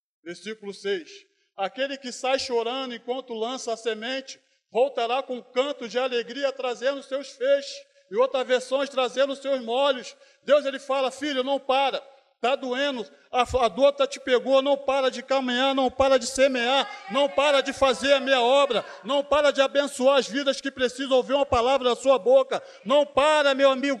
Versículo 6. Aquele que sai chorando enquanto lança a semente, voltará com canto de alegria, trazendo seus feixes e outras versões trazendo seus molhos. Deus ele fala, filho, não para, está doendo, a, a dor tá te pegou, não para de caminhar, não para de semear, não para de fazer a minha obra, não para de abençoar as vidas que precisam ouvir uma palavra da sua boca, não para, meu amigo,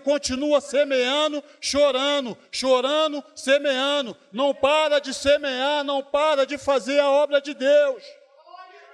continua semeando, chorando, chorando, semeando, não para de semear, não para de fazer a obra de Deus,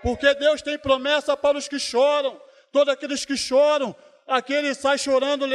porque Deus tem promessa para os que choram, todos aqueles que choram, aquele sai chorando,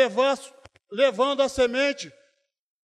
levando a semente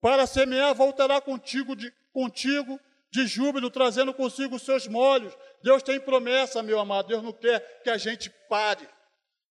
para semear, voltará contigo de, contigo de júbilo, trazendo consigo os seus molhos. Deus tem promessa, meu amado. Deus não quer que a gente pare.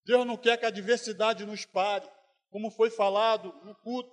Deus não quer que a adversidade nos pare. Como foi falado no culto,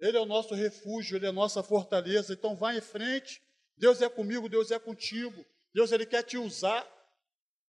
Ele é o nosso refúgio, Ele é a nossa fortaleza. Então, vá em frente. Deus é comigo, Deus é contigo. Deus, Ele quer te usar.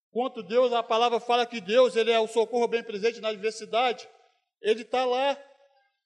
Quanto Deus, a palavra fala que Deus ele é o socorro bem presente na adversidade, Ele está lá.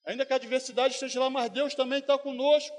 Ainda que a adversidade esteja lá, mas Deus também está conosco.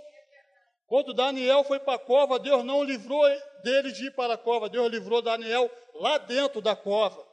Quando Daniel foi para a cova, Deus não livrou dele de ir para a cova, Deus livrou Daniel lá dentro da cova.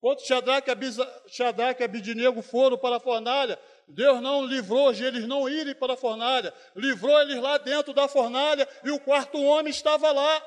Quando Shadraque e Abidinego foram para a fornalha, Deus não livrou de eles não irem para a fornalha, livrou eles lá dentro da fornalha e o quarto homem estava lá.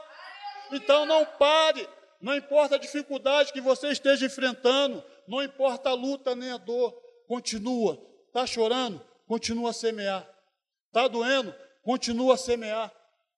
Então não pare, não importa a dificuldade que você esteja enfrentando, não importa a luta nem a dor, continua. Está chorando? Continua a semear. Está doendo? Continua a semear.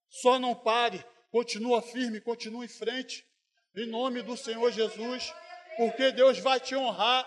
Só não pare, continua firme, continua em frente. Em nome do Senhor Jesus, porque Deus vai te honrar.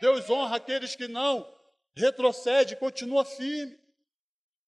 Deus honra aqueles que não retrocede, continua firme.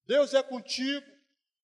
Deus é contigo,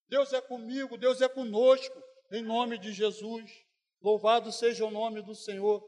Deus é comigo, Deus é conosco, em nome de Jesus. Louvado seja o nome do Senhor.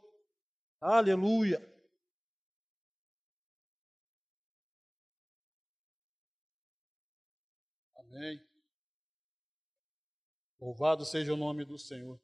Aleluia. Amém. Louvado seja o nome do Senhor. O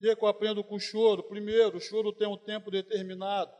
que, é que eu aprendo com o choro? Primeiro, o choro tem um tempo determinado,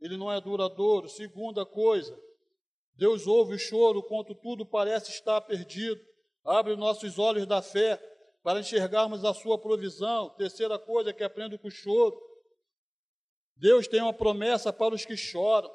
ele não é duradouro. Segunda coisa, Deus ouve o choro quando tudo parece estar perdido. Abre nossos olhos da fé para enxergarmos a sua provisão. Terceira coisa que aprendo com o choro. Deus tem uma promessa para os que choram.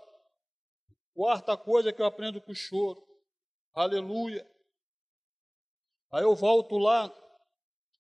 Quarta coisa que eu aprendo com o choro. Aleluia. Aí eu volto lá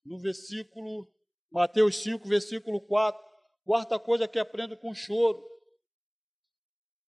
no versículo, Mateus 5, versículo 4. Quarta coisa que aprendo com choro.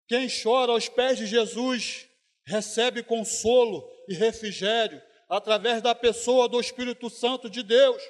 Quem chora aos pés de Jesus recebe consolo e refrigério através da pessoa do Espírito Santo de Deus.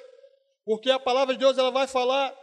Porque a palavra de Deus ela vai falar: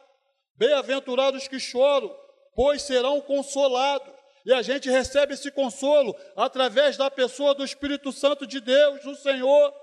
bem-aventurados que choram, pois serão consolados. E a gente recebe esse consolo através da pessoa do Espírito Santo de Deus, do Senhor.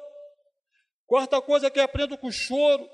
Quarta coisa que aprendo com choro.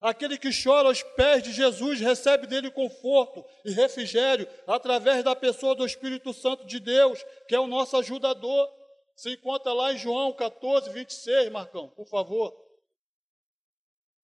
Aquele que chora aos pés de Jesus recebe dele conforto e refrigério através da pessoa do Espírito Santo de Deus, que é o nosso ajudador. Se encontra lá em João 14, 26, Marcão, por favor.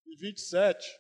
E 27.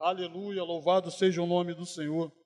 Aleluia, louvado seja o nome do Senhor.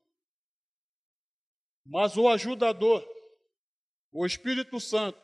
Mas o ajudador, o Espírito Santo,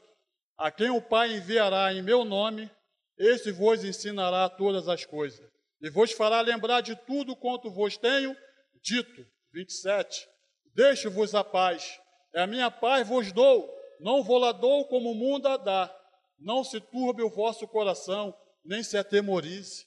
a quem o Pai enviará em meu nome, esse vos ensinará todas as coisas, e vos fará lembrar de tudo quanto vos tenho dito. 27. Deixo-vos a paz, é a minha paz vos dou, não vou lá dou como o mundo a dá. Não se turbe o vosso coração, nem se atemorize.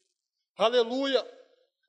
Aleluia!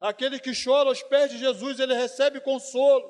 Aquele que chora aos pés de Jesus, ele recebe consolo.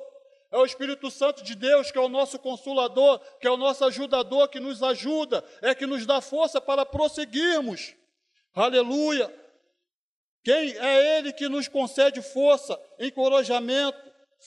É o Espírito Santo de Deus que é o nosso consolador, que é o nosso ajudador, que nos ajuda, é que nos dá força para prosseguirmos. Aleluia! Quem é Ele que nos concede força, encorajamento,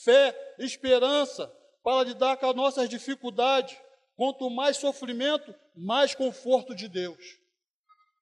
fé, esperança para lidar com as nossas dificuldades. Quanto mais sofrimento, mais conforto de Deus.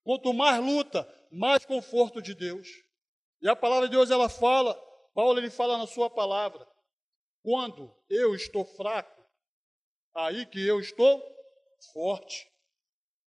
Quanto mais luta, mais conforto de Deus. E a palavra de Deus ela fala, Paulo ele fala na sua palavra, quando eu estou fraco, aí que eu estou forte.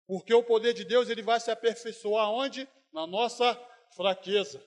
Porque o poder de Deus ele vai se aperfeiçoar onde? Na nossa fraqueza.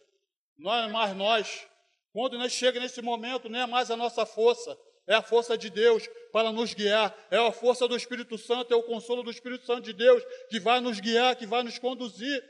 Não é mais nós. Quando nós chegamos nesse momento, não é mais a nossa força, é a força de Deus para nos guiar, é a força do Espírito Santo, é o consolo do Espírito Santo de Deus que vai nos guiar, que vai nos conduzir.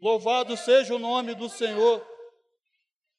Louvado seja o nome do Senhor.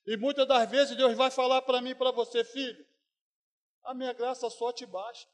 E muitas das vezes Deus vai falar para mim e para você, filho, a minha graça só te basta.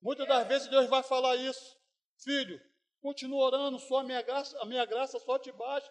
Muitas das vezes Deus vai falar isso. Filho, continua orando, só a minha graça, a minha graça só te basta.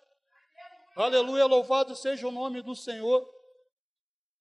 Aleluia, louvado seja o nome do Senhor.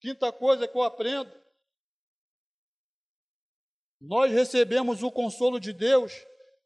Quinta coisa que eu aprendo. Nós recebemos o consolo de Deus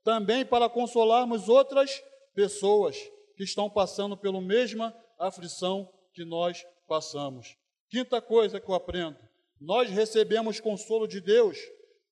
também para consolarmos outras pessoas que estão passando pela mesma aflição que nós passamos. Quinta coisa que eu aprendo nós recebemos consolo de Deus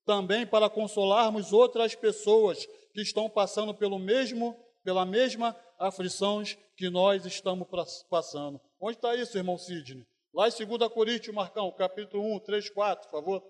também para consolarmos outras pessoas que estão passando pelo mesmo, pela mesma aflições que nós estamos passando. Onde está isso, irmão Sidney? Lá em 2 Coríntios, Marcão, capítulo 1, 3, 4, por favor.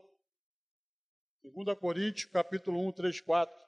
2 Coríntios, capítulo 1, 3, 4.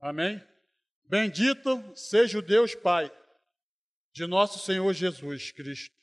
Amém? Bendito seja o Deus Pai de nosso Senhor Jesus Cristo,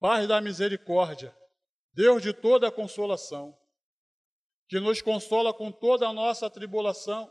Pai da misericórdia, Deus de toda a consolação, que nos consola com toda a nossa tribulação,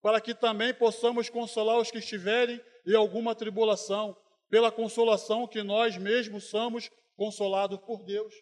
para que também possamos consolar os que estiverem em alguma tribulação, pela consolação que nós mesmos somos consolados por Deus.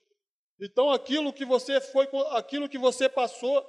Então, aquilo que você foi, aquilo que você passou,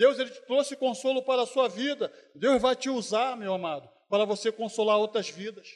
Deus ele trouxe consolo para a sua vida. Deus vai te usar, meu amado, para você consolar outras vidas.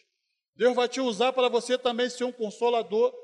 Deus vai te usar para você também ser um consolador.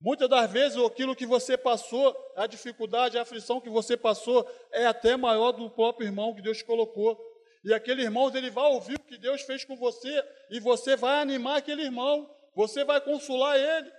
Muitas das vezes aquilo que você passou, a dificuldade, a aflição que você passou, é até maior do próprio irmão que Deus colocou. E aquele irmão, ele vai ouvir o que Deus fez com você, e você vai animar aquele irmão, você vai consolar ele.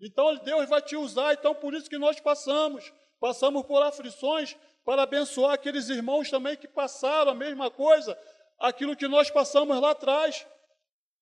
Então Deus vai te usar, então por isso que nós passamos, passamos por aflições para abençoar aqueles irmãos também que passaram a mesma coisa, aquilo que nós passamos lá atrás.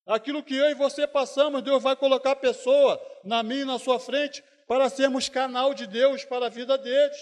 Aquilo que eu e você passamos, Deus vai colocar a pessoa na minha e na sua frente para sermos canal de Deus para a vida deles.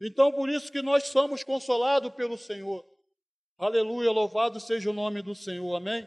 Então, por isso que nós somos consolados pelo Senhor. Aleluia, louvado seja o nome do Senhor. Amém.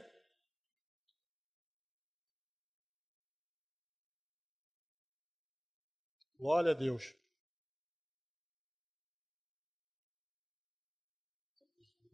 Glória a Deus.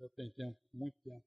Já tem tempo, muito tempo.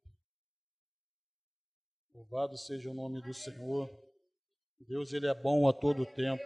Louvado seja o nome do Senhor. Deus, Ele é bom a todo tempo.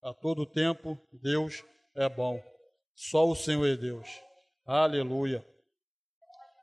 A todo tempo, Deus é bom. Só o Senhor é Deus. Aleluia.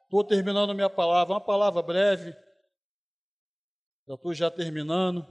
Estou terminando minha palavra, uma palavra breve. Já estou já terminando.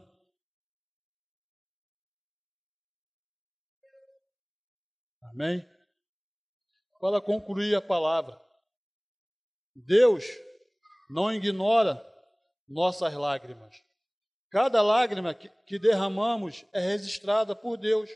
Amém? Para concluir a palavra, Deus não ignora nossas lágrimas. Cada lágrima que, derramamos é registrada por Deus,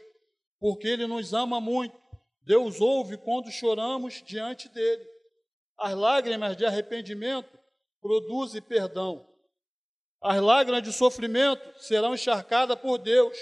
porque Ele nos ama muito. Deus ouve quando choramos diante dele. As lágrimas de arrependimento produzem perdão. As lágrimas de sofrimento serão encharcadas por Deus.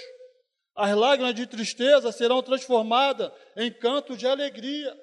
As lágrimas de tristeza serão transformadas em canto de alegria.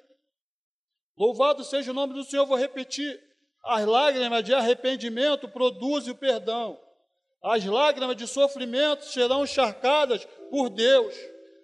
Louvado seja o nome do Senhor, vou repetir. As lágrimas de arrependimento produzem o perdão. As lágrimas de sofrimento serão encharcadas por Deus.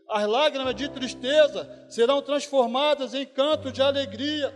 As lágrimas de tristeza serão transformadas em canto de alegria.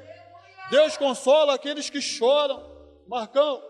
Deus consola aqueles que choram. Marcão,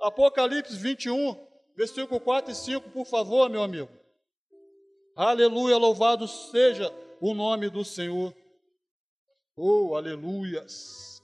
Apocalipse 21, versículo 4 e 5, por favor, meu amigo. Aleluia, louvado seja o nome do Senhor. Oh, aleluias.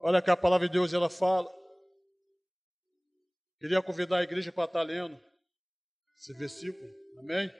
Olha que a palavra de Deus ela fala. Queria convidar a igreja para estar lendo esse versículo. Amém?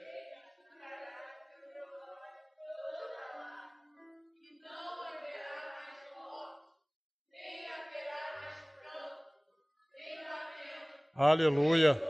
Aleluia.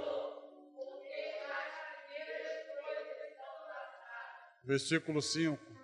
Versículo 5.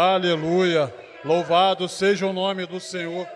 Aleluia. Louvado seja o nome do Senhor.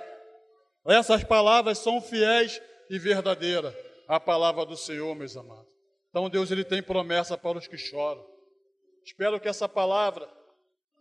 Essas palavras são fiéis e verdadeiras. A palavra do Senhor, meus amados. Então Deus ele tem promessa para os que choram. Espero que essa palavra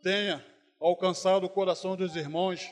tenha alcançado o coração dos irmãos.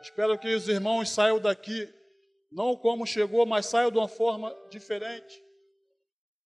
Espero que os irmãos saiam daqui não como chegou, mas saiam de uma forma diferente.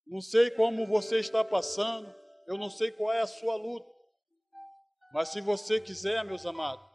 Não sei como você está passando, eu não sei qual é a sua luta. Mas se você quiser, meus amados,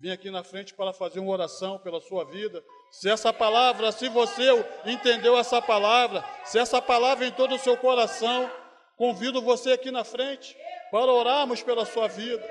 vir aqui na frente para fazer uma oração pela sua vida. Se essa palavra, se você entendeu essa palavra, se essa palavra entrou no seu coração, convido você aqui na frente para orarmos pela sua vida.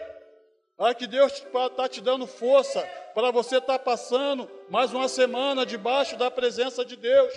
Ah, que Deus está te dando força para você estar tá passando mais uma semana debaixo da presença de Deus.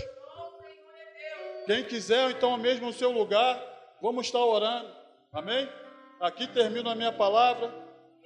Quem quiser, então, mesmo no seu lugar, vamos estar orando. Amém? Aqui termino a minha palavra.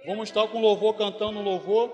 Vamos estar com louvor cantando louvor.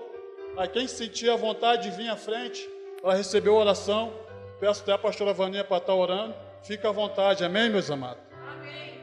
A quem sentir a vontade de vir à frente para receber a oração, peço até a pastora Vaninha para estar orando. Fica à vontade, amém, meus amados? Amém.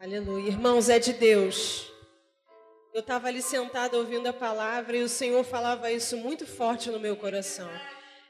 Aleluia. Irmãos, é de Deus. Eu estava ali sentada ouvindo a palavra e o Senhor falava isso muito forte no meu coração.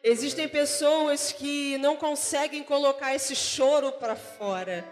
Existem pessoas que não conseguem colocar esse choro para fora.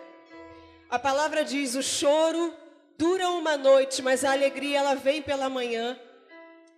A palavra diz: o choro dura uma noite, mas a alegria ela vem pela manhã.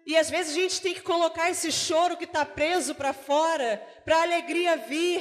E às vezes a gente tem que colocar esse choro que está preso para fora, para a alegria vir.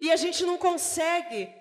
E a gente não consegue.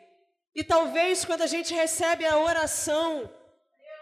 E talvez quando a gente recebe a oração,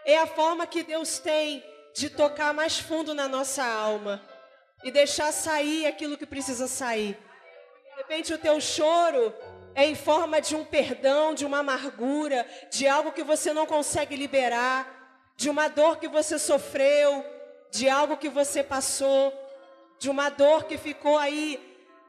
é a forma que Deus tem de tocar mais fundo na nossa alma e deixar sair aquilo que precisa sair. De repente o teu choro é em forma de um perdão, de uma amargura, de algo que você não consegue liberar, de uma dor que você sofreu, de algo que você passou, de uma dor que ficou aí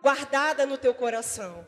guardada no teu coração.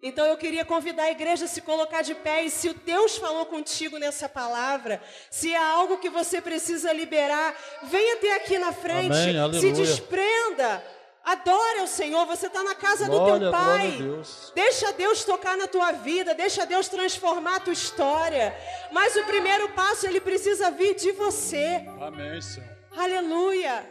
Então eu queria convidar a igreja a se colocar de pé e se o Deus falou contigo nessa palavra, se é algo que você precisa liberar, venha até aqui na frente, Amém, se desprenda. Adore o Senhor, você está na casa Glória, do teu pai. Deus. Deixa Deus tocar na tua vida, deixa Deus transformar a tua história. Mas o primeiro passo, ele precisa vir de você. Amém, Senhor. Aleluia.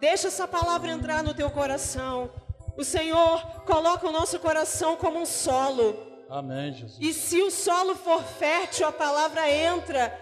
Deixa essa palavra entrar no teu coração. O Senhor coloca o nosso coração como um solo. Amém, Jesus. E se o solo for fértil, a palavra entra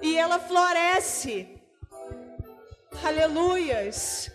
e ela floresce. Aleluias.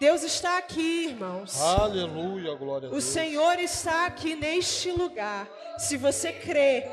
Deus está aqui, irmãos. Aleluia, glória a O Deus. Senhor está aqui neste lugar. Se você crê,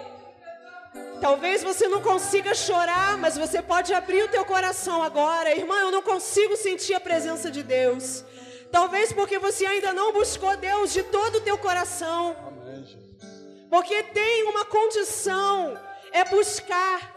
talvez você não consiga chorar, mas você pode abrir o teu coração agora. Irmã, eu não consigo sentir a presença de Deus. Talvez porque você ainda não buscou Deus de todo o teu coração. Amém, Jesus. Porque tem uma condição, é buscar.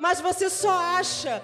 Mas você só acha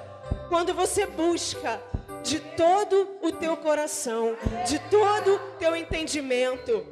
quando você busca de todo o teu coração, de todo o teu entendimento.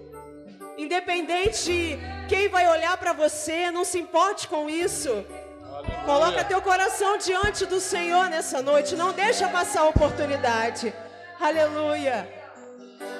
Independente quem vai olhar para você, não se importe com isso. Aleluia. Coloca teu coração diante do Senhor nessa noite, não deixa passar a oportunidade. Aleluia.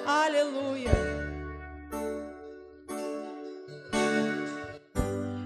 Aleluia.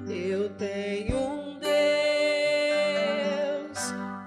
Eu tenho um Deus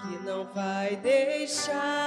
que não vai deixar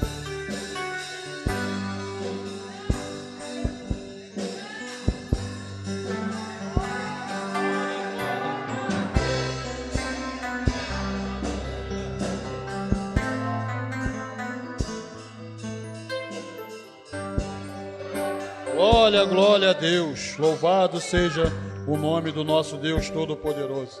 Deus. Louvado seja o nome do nosso Deus Todo-Poderoso.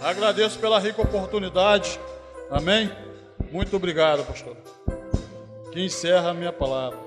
Agradeço pela rica oportunidade. Amém? Muito obrigado, pastor. Que encerra a minha palavra.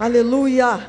Aleluia.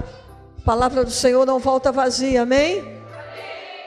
Palavra do Senhor não volta vazia, amém?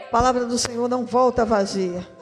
A palavra do Senhor não volta vazia.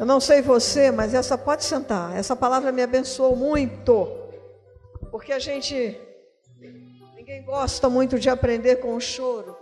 Eu não sei você, mas essa pode sentar. Essa palavra me abençoou muito. Porque a gente ninguém gosta muito de aprender com o choro.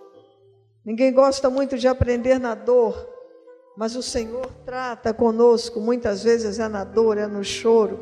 Ninguém gosta muito de aprender na dor. Mas o Senhor trata conosco muitas vezes é na dor, é no choro,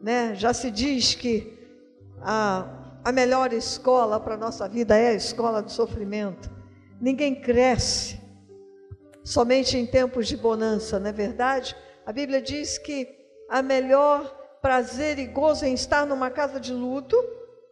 né? Já se diz que a a melhor escola para a nossa vida é a escola do sofrimento. Ninguém cresce somente em tempos de bonança, não é verdade? A Bíblia diz que a melhor prazer e gozo em estar numa casa de luto,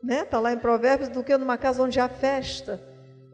né? Tá lá em Provérbios, do que numa casa onde há festa.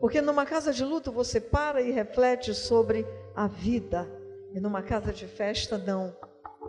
Porque numa casa de luto você para e reflete sobre a vida. E numa casa de festa não.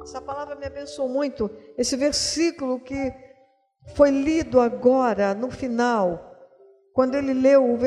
Essa palavra me abençoou muito. Esse versículo que foi lido agora no final, quando ele leu o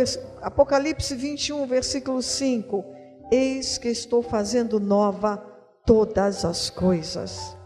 Apocalipse 21, versículo 5: Eis que estou fazendo nova todas as coisas.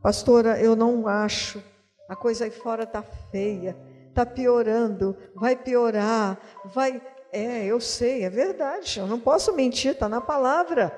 Pastora, eu não acho, a coisa aí fora está feia, está piorando, vai piorar, vai. É, eu sei, é verdade, eu não posso mentir, está na palavra.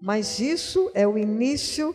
Mas isso é o início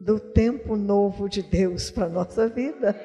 do tempo novo de Deus para a nossa vida.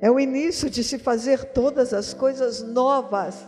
É o início de se fazer todas as coisas novas.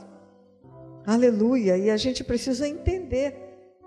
Aleluia! E a gente precisa entender,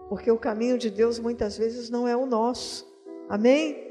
porque o caminho de Deus muitas vezes não é o nosso. Amém?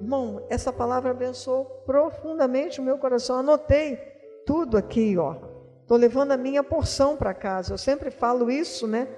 Irmão, essa palavra abençoou profundamente o meu coração. Anotei tudo aqui, ó. Estou levando a minha porção para casa. Eu sempre falo isso, né?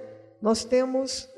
Nós temos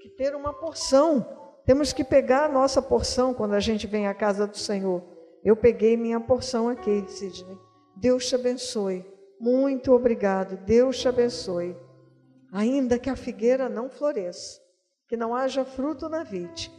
que ter uma porção temos que pegar a nossa porção quando a gente vem à casa do Senhor. Eu peguei minha porção aqui, Sidney. Deus te abençoe. Muito obrigado. Deus te abençoe. Ainda que a figueira não floresça, que não haja fruto na vide,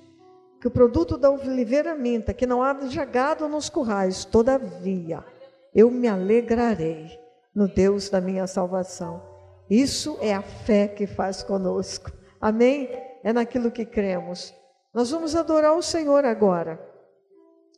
que o produto da oliveira minta, que não haja gado nos currais, todavia eu me alegrarei no Deus da minha salvação. Isso é a fé que faz conosco. Amém? É naquilo que cremos. Nós vamos adorar o Senhor agora.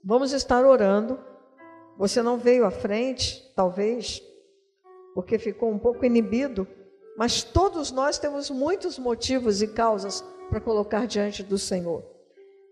Vamos estar orando. Você não veio à frente, talvez, porque ficou um pouco inibido, mas todos nós temos muitos motivos e causas para colocar diante do Senhor.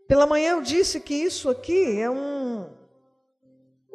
Pela manhã eu disse que isso aqui é um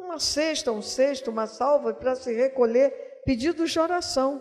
uma cesta, um cesto, uma salva para se recolher pedidos de oração.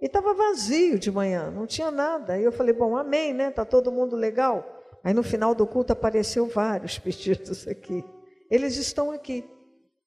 E estava vazio de manhã, não tinha nada. E eu falei, bom, amém, né? Tá todo mundo legal. Aí no final do culto apareceu vários pedidos aqui. Eles estão aqui.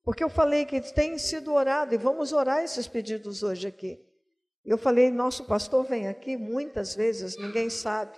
Porque eu falei que tem sido orado e vamos orar esses pedidos hoje aqui. Eu falei, nosso pastor vem aqui muitas vezes, ninguém sabe,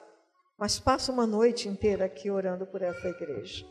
mas passa uma noite inteira aqui orando por essa igreja.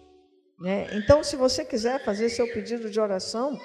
Né? Então, se você quiser fazer seu pedido de oração,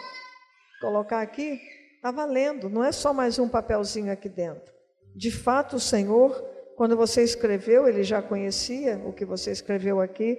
colocar aqui, está valendo, não é só mais um papelzinho aqui dentro. De fato, o Senhor quando você escreveu, ele já conhecia o que você escreveu aqui,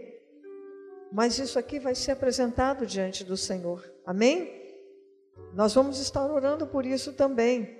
mas isso aqui vai ser apresentado diante do Senhor. Amém? Nós vamos estar orando por isso também.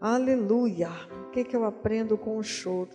Aleluia! O que, que eu aprendo com o choro?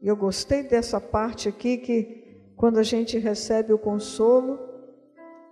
E eu gostei dessa parte aqui que quando a gente recebe o consolo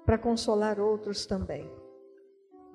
para consolar outros também.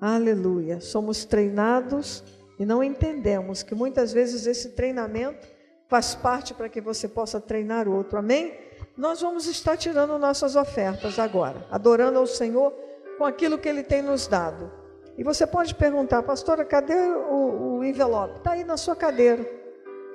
Aleluia! Somos treinados e não entendemos que muitas vezes esse treinamento faz parte para que você possa treinar outro. Amém? Nós vamos estar tirando nossas ofertas agora, adorando ao Senhor com aquilo que Ele tem nos dado. E você pode perguntar, pastora, cadê o, o envelope? Está aí na sua cadeira.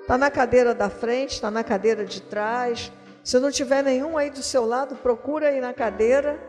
Está na cadeira da frente, está na cadeira de trás. Se não tiver nenhum aí do seu lado, procura aí na cadeira.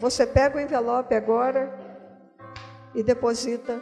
Você pega o envelope agora e deposita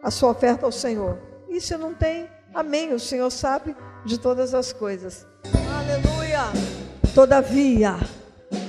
a sua oferta ao Senhor. E se não tem, amém, o Senhor sabe de todas as coisas. Aleluia! Todavia,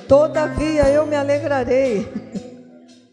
todavia eu me alegrarei.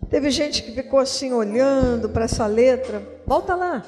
Teve gente que ficou assim olhando para essa letra. Volta lá,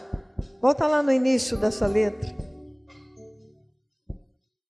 volta lá no início dessa letra.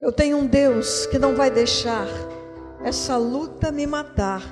Eu tenho um Deus que não vai deixar essa luta me matar,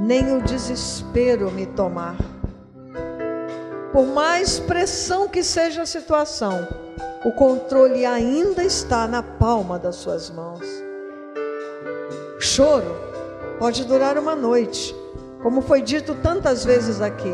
nem o desespero me tomar. Por mais pressão que seja a situação, o controle ainda está na palma das suas mãos. Choro pode durar uma noite, como foi dito tantas vezes aqui,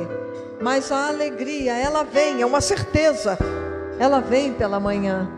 mas a alegria, ela vem, é uma certeza, ela vem pela manhã.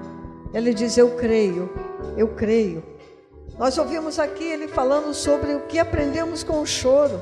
Ele diz: Eu creio, eu creio. Nós ouvimos aqui ele falando sobre o que aprendemos com o choro,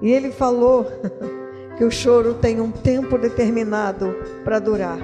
e ele falou que o choro tem um tempo determinado para durar.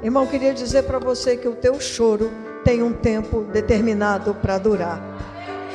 Irmão, queria dizer para você que o teu choro tem um tempo determinado para durar.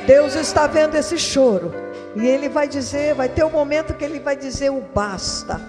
Deus está vendo esse choro e Ele vai dizer, vai ter um momento que Ele vai dizer o basta.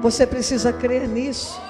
Você precisa crer nisso.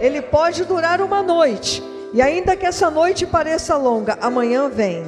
Ele pode durar uma noite e ainda que essa noite pareça longa, amanhã vem,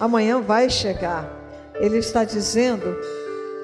amanhã vai chegar. Ele está dizendo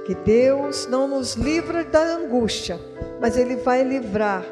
que Deus não nos livra da angústia, mas Ele vai livrar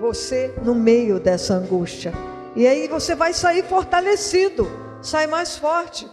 você no meio dessa angústia. E aí você vai sair fortalecido, sai mais forte.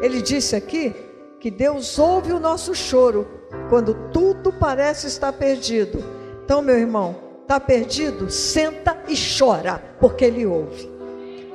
Ele disse aqui que Deus ouve o nosso choro quando tudo parece estar perdido. Então, meu irmão, está perdido? Senta e chora, porque Ele ouve.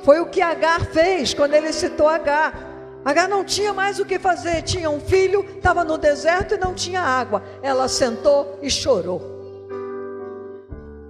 Foi o que Agar fez quando ele citou Agar. Agar não tinha mais o que fazer, tinha um filho, estava no deserto e não tinha água. Ela sentou e chorou.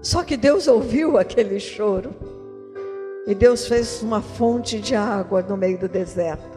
Só que Deus ouviu aquele choro. E Deus fez uma fonte de água no meio do deserto.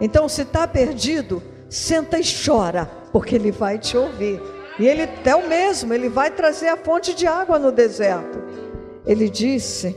Então, se está perdido, senta e chora, porque Ele vai te ouvir. E Ele é o mesmo, Ele vai trazer a fonte de água no deserto. Ele disse,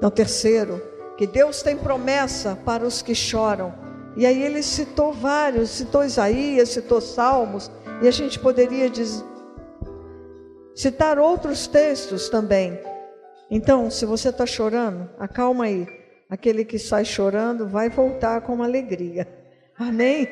no terceiro, que Deus tem promessa para os que choram. E aí ele citou vários, citou Isaías, citou Salmos, e a gente poderia citar outros textos também. Então, se você está chorando, acalma aí. Aquele que sai chorando vai voltar com alegria. Amém?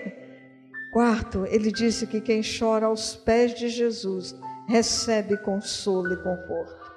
Quarto, ele disse que quem chora aos pés de Jesus recebe consolo e conforto.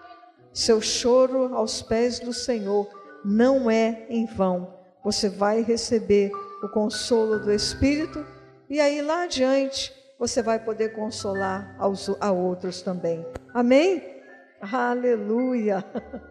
Seu choro aos pés do Senhor não é em vão. Você vai receber o consolo do Espírito e aí lá adiante você vai poder consolar aos, a outros também. Amém? Aleluia!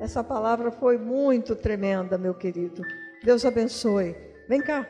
Essa palavra foi muito tremenda, meu querido. Deus abençoe. Vem cá,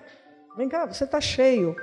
vem cá, você está cheio.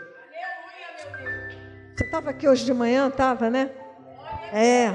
Você estava aqui hoje de manhã, estava, né? É,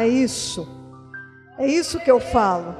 é isso. É isso que eu falo.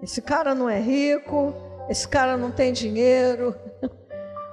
Esse cara não é rico, esse cara não tem dinheiro.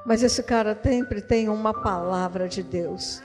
Mas esse cara sempre tem uma palavra de Deus,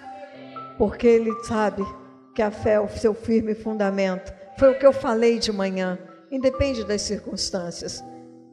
porque ele sabe que a fé é o seu firme fundamento. Foi o que eu falei de manhã, independe das circunstâncias.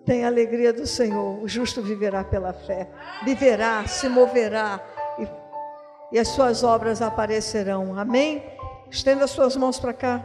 Tem a alegria do Senhor, o justo viverá pela fé, viverá, se moverá e, e as suas obras aparecerão. Amém? Estenda as suas mãos para cá.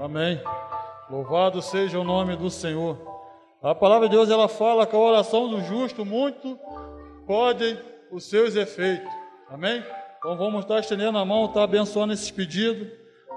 Amém. Louvado seja o nome do Senhor. A palavra de Deus ela fala que a oração do justo muito pode os seus efeitos. Amém? Então vamos estar estendendo a mão, estar abençoando esses pedidos.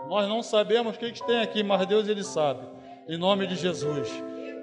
Nós não sabemos o que, que tem aqui, mas Deus ele sabe. Em nome de Jesus.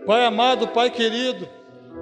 Pai amado, Pai querido,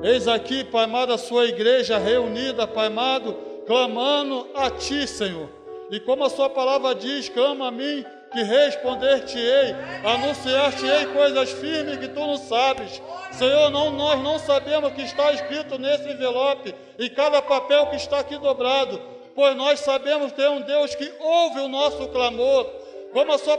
eis aqui, Pai amado, a sua igreja reunida, Pai amado, clamando a Ti, Senhor. E como a sua palavra diz, clama a mim que responder-te-ei, anunciar-te-ei coisas firmes que tu não sabes. Senhor, não, nós não sabemos o que está escrito nesse envelope e cada papel que está aqui dobrado, pois nós sabemos ter um Deus que ouve o nosso clamor. Como a sua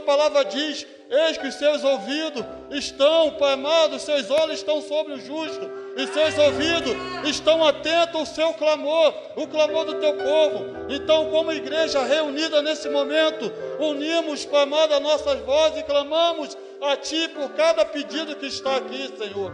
palavra diz, eis que seus ouvidos estão, Pai amado, seus olhos estão sobre o justo e seus ouvidos estão atentos ao seu clamor, o clamor do teu povo. Então, como igreja reunida nesse momento, unimos, Pai amado, as nossas vozes e clamamos a Ti por cada pedido que está aqui, Senhor.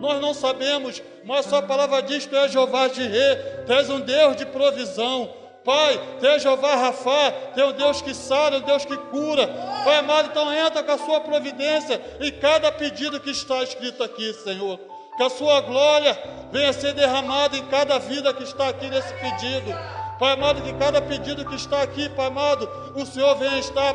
Nós não sabemos, mas Sua palavra diz que Tu és Jeová de Rei, Tu és um Deus de provisão. Pai, Tu Jeová Rafá, Tu um Deus que sara, um Deus que cura. Pai amado, então entra com a Sua providência em cada pedido que está escrito aqui, Senhor. Que a Sua glória venha ser derramada em cada vida que está aqui nesse pedido. Pai amado, que cada pedido que está aqui, Pai amado, o Senhor vem estar,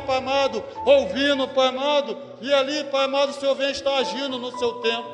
Pai amado, ouvindo, Pai amado, e ali, Pai amado, o Senhor vem estar agindo no seu tempo.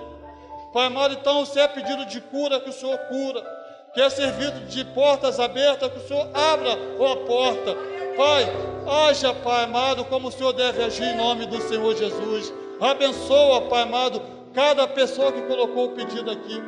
Pai amado, então, se é pedido de cura, que o Senhor cura. Que é servido de portas abertas, que o Senhor abra a porta. Pai, haja, Pai amado, como o Senhor deve agir em nome do Senhor Jesus. Abençoa, Pai amado, cada pessoa que colocou o pedido aqui.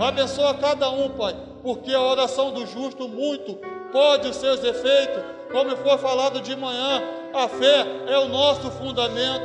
Abençoa cada um, Pai porque a oração do justo muito pode os seus efeitos, como foi falado de manhã, a fé é o nosso fundamento.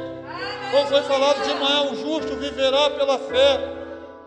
Como foi falado de manhã, o justo viverá pela fé.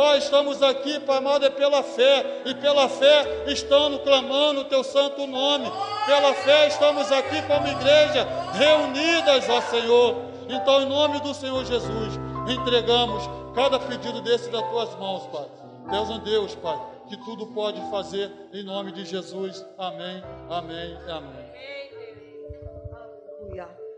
Pai, estamos aqui, Pai amado, é pela fé, e pela fé estamos clamando o teu santo nome. Pela fé estamos aqui como igreja, reunidas, ó Senhor. Então, em nome do Senhor Jesus, entregamos cada pedido desse das tuas mãos, Pai. Deus é Deus, Pai que tudo pode fazer em nome de Jesus. Amém, amém, amém.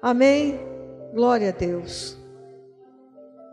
Amém. Glória a Deus.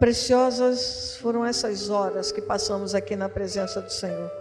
Preciosas foram essas horas que passamos aqui na presença do Senhor.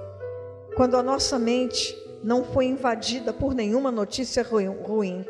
Quando a nossa mente não foi invadida por nenhuma notícia ruim,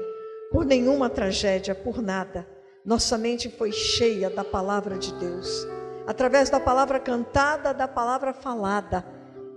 por nenhuma tragédia, por nada. Nossa mente foi cheia da palavra de Deus, através da palavra cantada, da palavra falada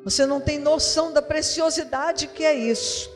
você não tem noção da preciosidade que é isso.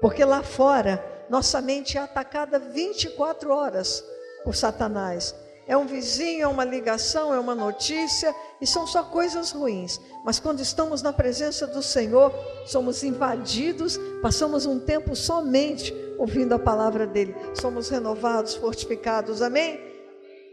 Porque lá fora, nossa mente é atacada 24 horas por Satanás. É um vizinho, é uma ligação, é uma notícia, e são só coisas ruins. Mas quando estamos na presença do Senhor, somos invadidos, passamos um tempo somente ouvindo a palavra dele. Somos renovados, fortificados. Amém?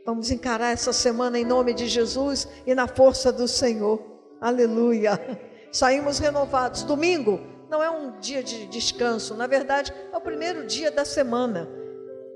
Vamos encarar essa semana em nome de Jesus e na força do Senhor. Aleluia. Saímos renovados. Domingo não é um dia de descanso, na verdade, é o primeiro dia da semana.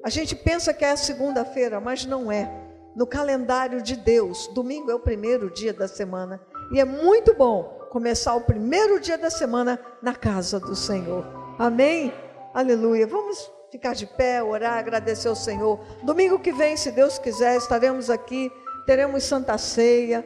A gente pensa que é segunda-feira, mas não é. No calendário de Deus, domingo é o primeiro dia da semana. E é muito bom começar o primeiro dia da semana na casa do Senhor. Amém? Aleluia. Vamos ficar de pé, orar, agradecer ao Senhor. Domingo que vem, se Deus quiser, estaremos aqui, teremos Santa Ceia.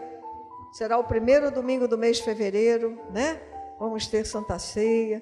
Será o primeiro domingo do mês de fevereiro, né? Vamos ter Santa Ceia.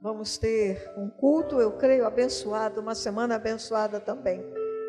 Vamos ter um culto, eu creio, abençoado, uma semana abençoada também.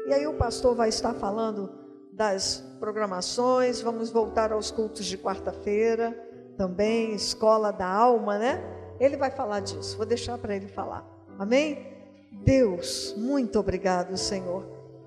E aí o pastor vai estar falando das programações, vamos voltar aos cultos de quarta-feira, também escola da alma, né? Ele vai falar disso. Vou deixar para ele falar. Amém? Deus, muito obrigado, Senhor.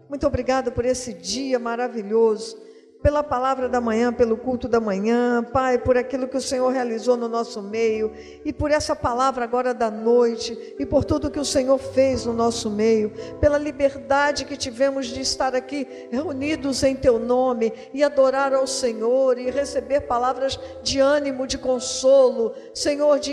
Muito obrigado por esse dia maravilhoso pela palavra da manhã, pelo culto da manhã, Pai, por aquilo que o Senhor realizou no nosso meio, e por essa palavra agora da noite, e por tudo que o Senhor fez no nosso meio, pela liberdade que tivemos de estar aqui reunidos em Teu nome e adorar ao Senhor e receber palavras de ânimo, de consolo, Senhor, de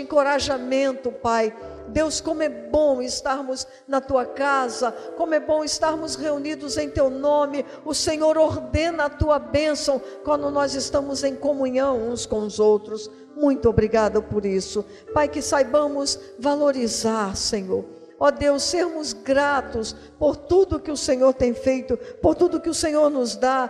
encorajamento, Pai Deus, como é bom estarmos na tua casa, como é bom estarmos reunidos em teu nome. O Senhor ordena a tua bênção quando nós estamos em comunhão uns com os outros. Muito obrigada por isso. Pai, que saibamos valorizar, Senhor. Ó Deus, sermos gratos por tudo que o Senhor tem feito, por tudo que o Senhor nos dá,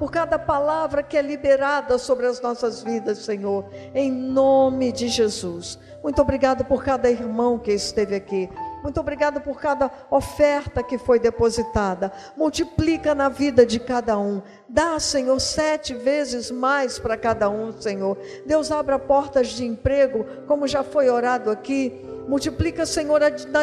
por cada palavra que é liberada sobre as nossas vidas, Senhor, em nome de Jesus. Muito obrigado por cada irmão que esteve aqui. Muito obrigado por cada oferta que foi depositada. Multiplica na vida de cada um. Dá, Senhor, sete vezes mais para cada um, Senhor. Deus abra portas de emprego, como já foi orado aqui. Multiplica, Senhor, na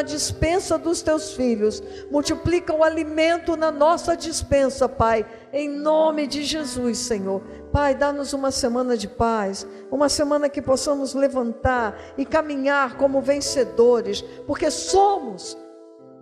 dispensa dos teus filhos. Multiplica o alimento na nossa dispensa, Pai. Em nome de Jesus, Senhor. Pai, dá-nos uma semana de paz. Uma semana que possamos levantar e caminhar como vencedores. Porque somos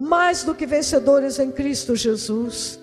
mais do que vencedores em Cristo Jesus.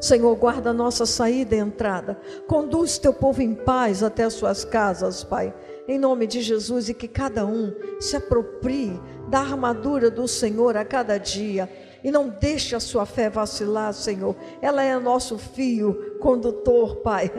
Senhor, guarda a nossa saída e entrada. Conduz teu povo em paz até as suas casas, Pai em nome de Jesus, e que cada um se aproprie da armadura do Senhor a cada dia. E não deixe a sua fé vacilar, Senhor. Ela é nosso fio condutor, Pai.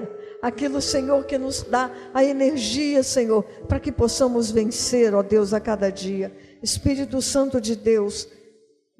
Aquilo, Senhor, que nos dá a energia, Senhor, para que possamos vencer, ó Deus, a cada dia. Espírito Santo de Deus,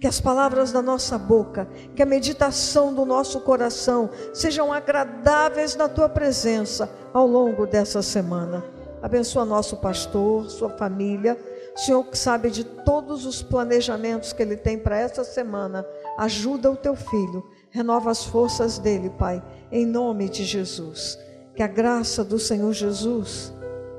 que as palavras da nossa boca, que a meditação do nosso coração sejam agradáveis na tua presença ao longo dessa semana. Abençoa nosso pastor, sua família, O Senhor que sabe de todos os planejamentos que Ele tem para essa semana. Ajuda o teu filho, renova as forças dele, Pai, em nome de Jesus. Que a graça do Senhor Jesus,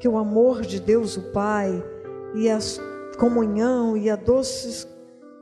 que o amor de Deus, o Pai, e a comunhão e, a doces,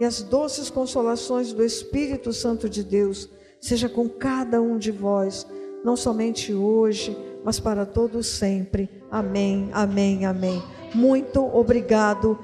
e as doces consolações do Espírito Santo de Deus seja com cada um de vós, não somente hoje, mas para todos sempre. Amém, amém, amém. Muito obrigado,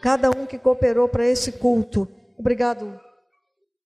cada um que cooperou para esse culto. Obrigado,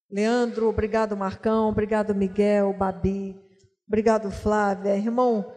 Leandro, obrigado, Marcão, obrigado, Miguel, Babi, obrigado, Flávia, irmão,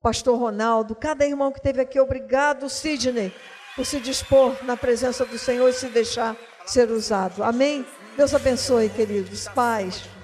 pastor Ronaldo, cada irmão que esteve aqui, obrigado, Sidney, por se dispor na presença do Senhor e se deixar ser usado. Amém? Deus abençoe, queridos. Paz.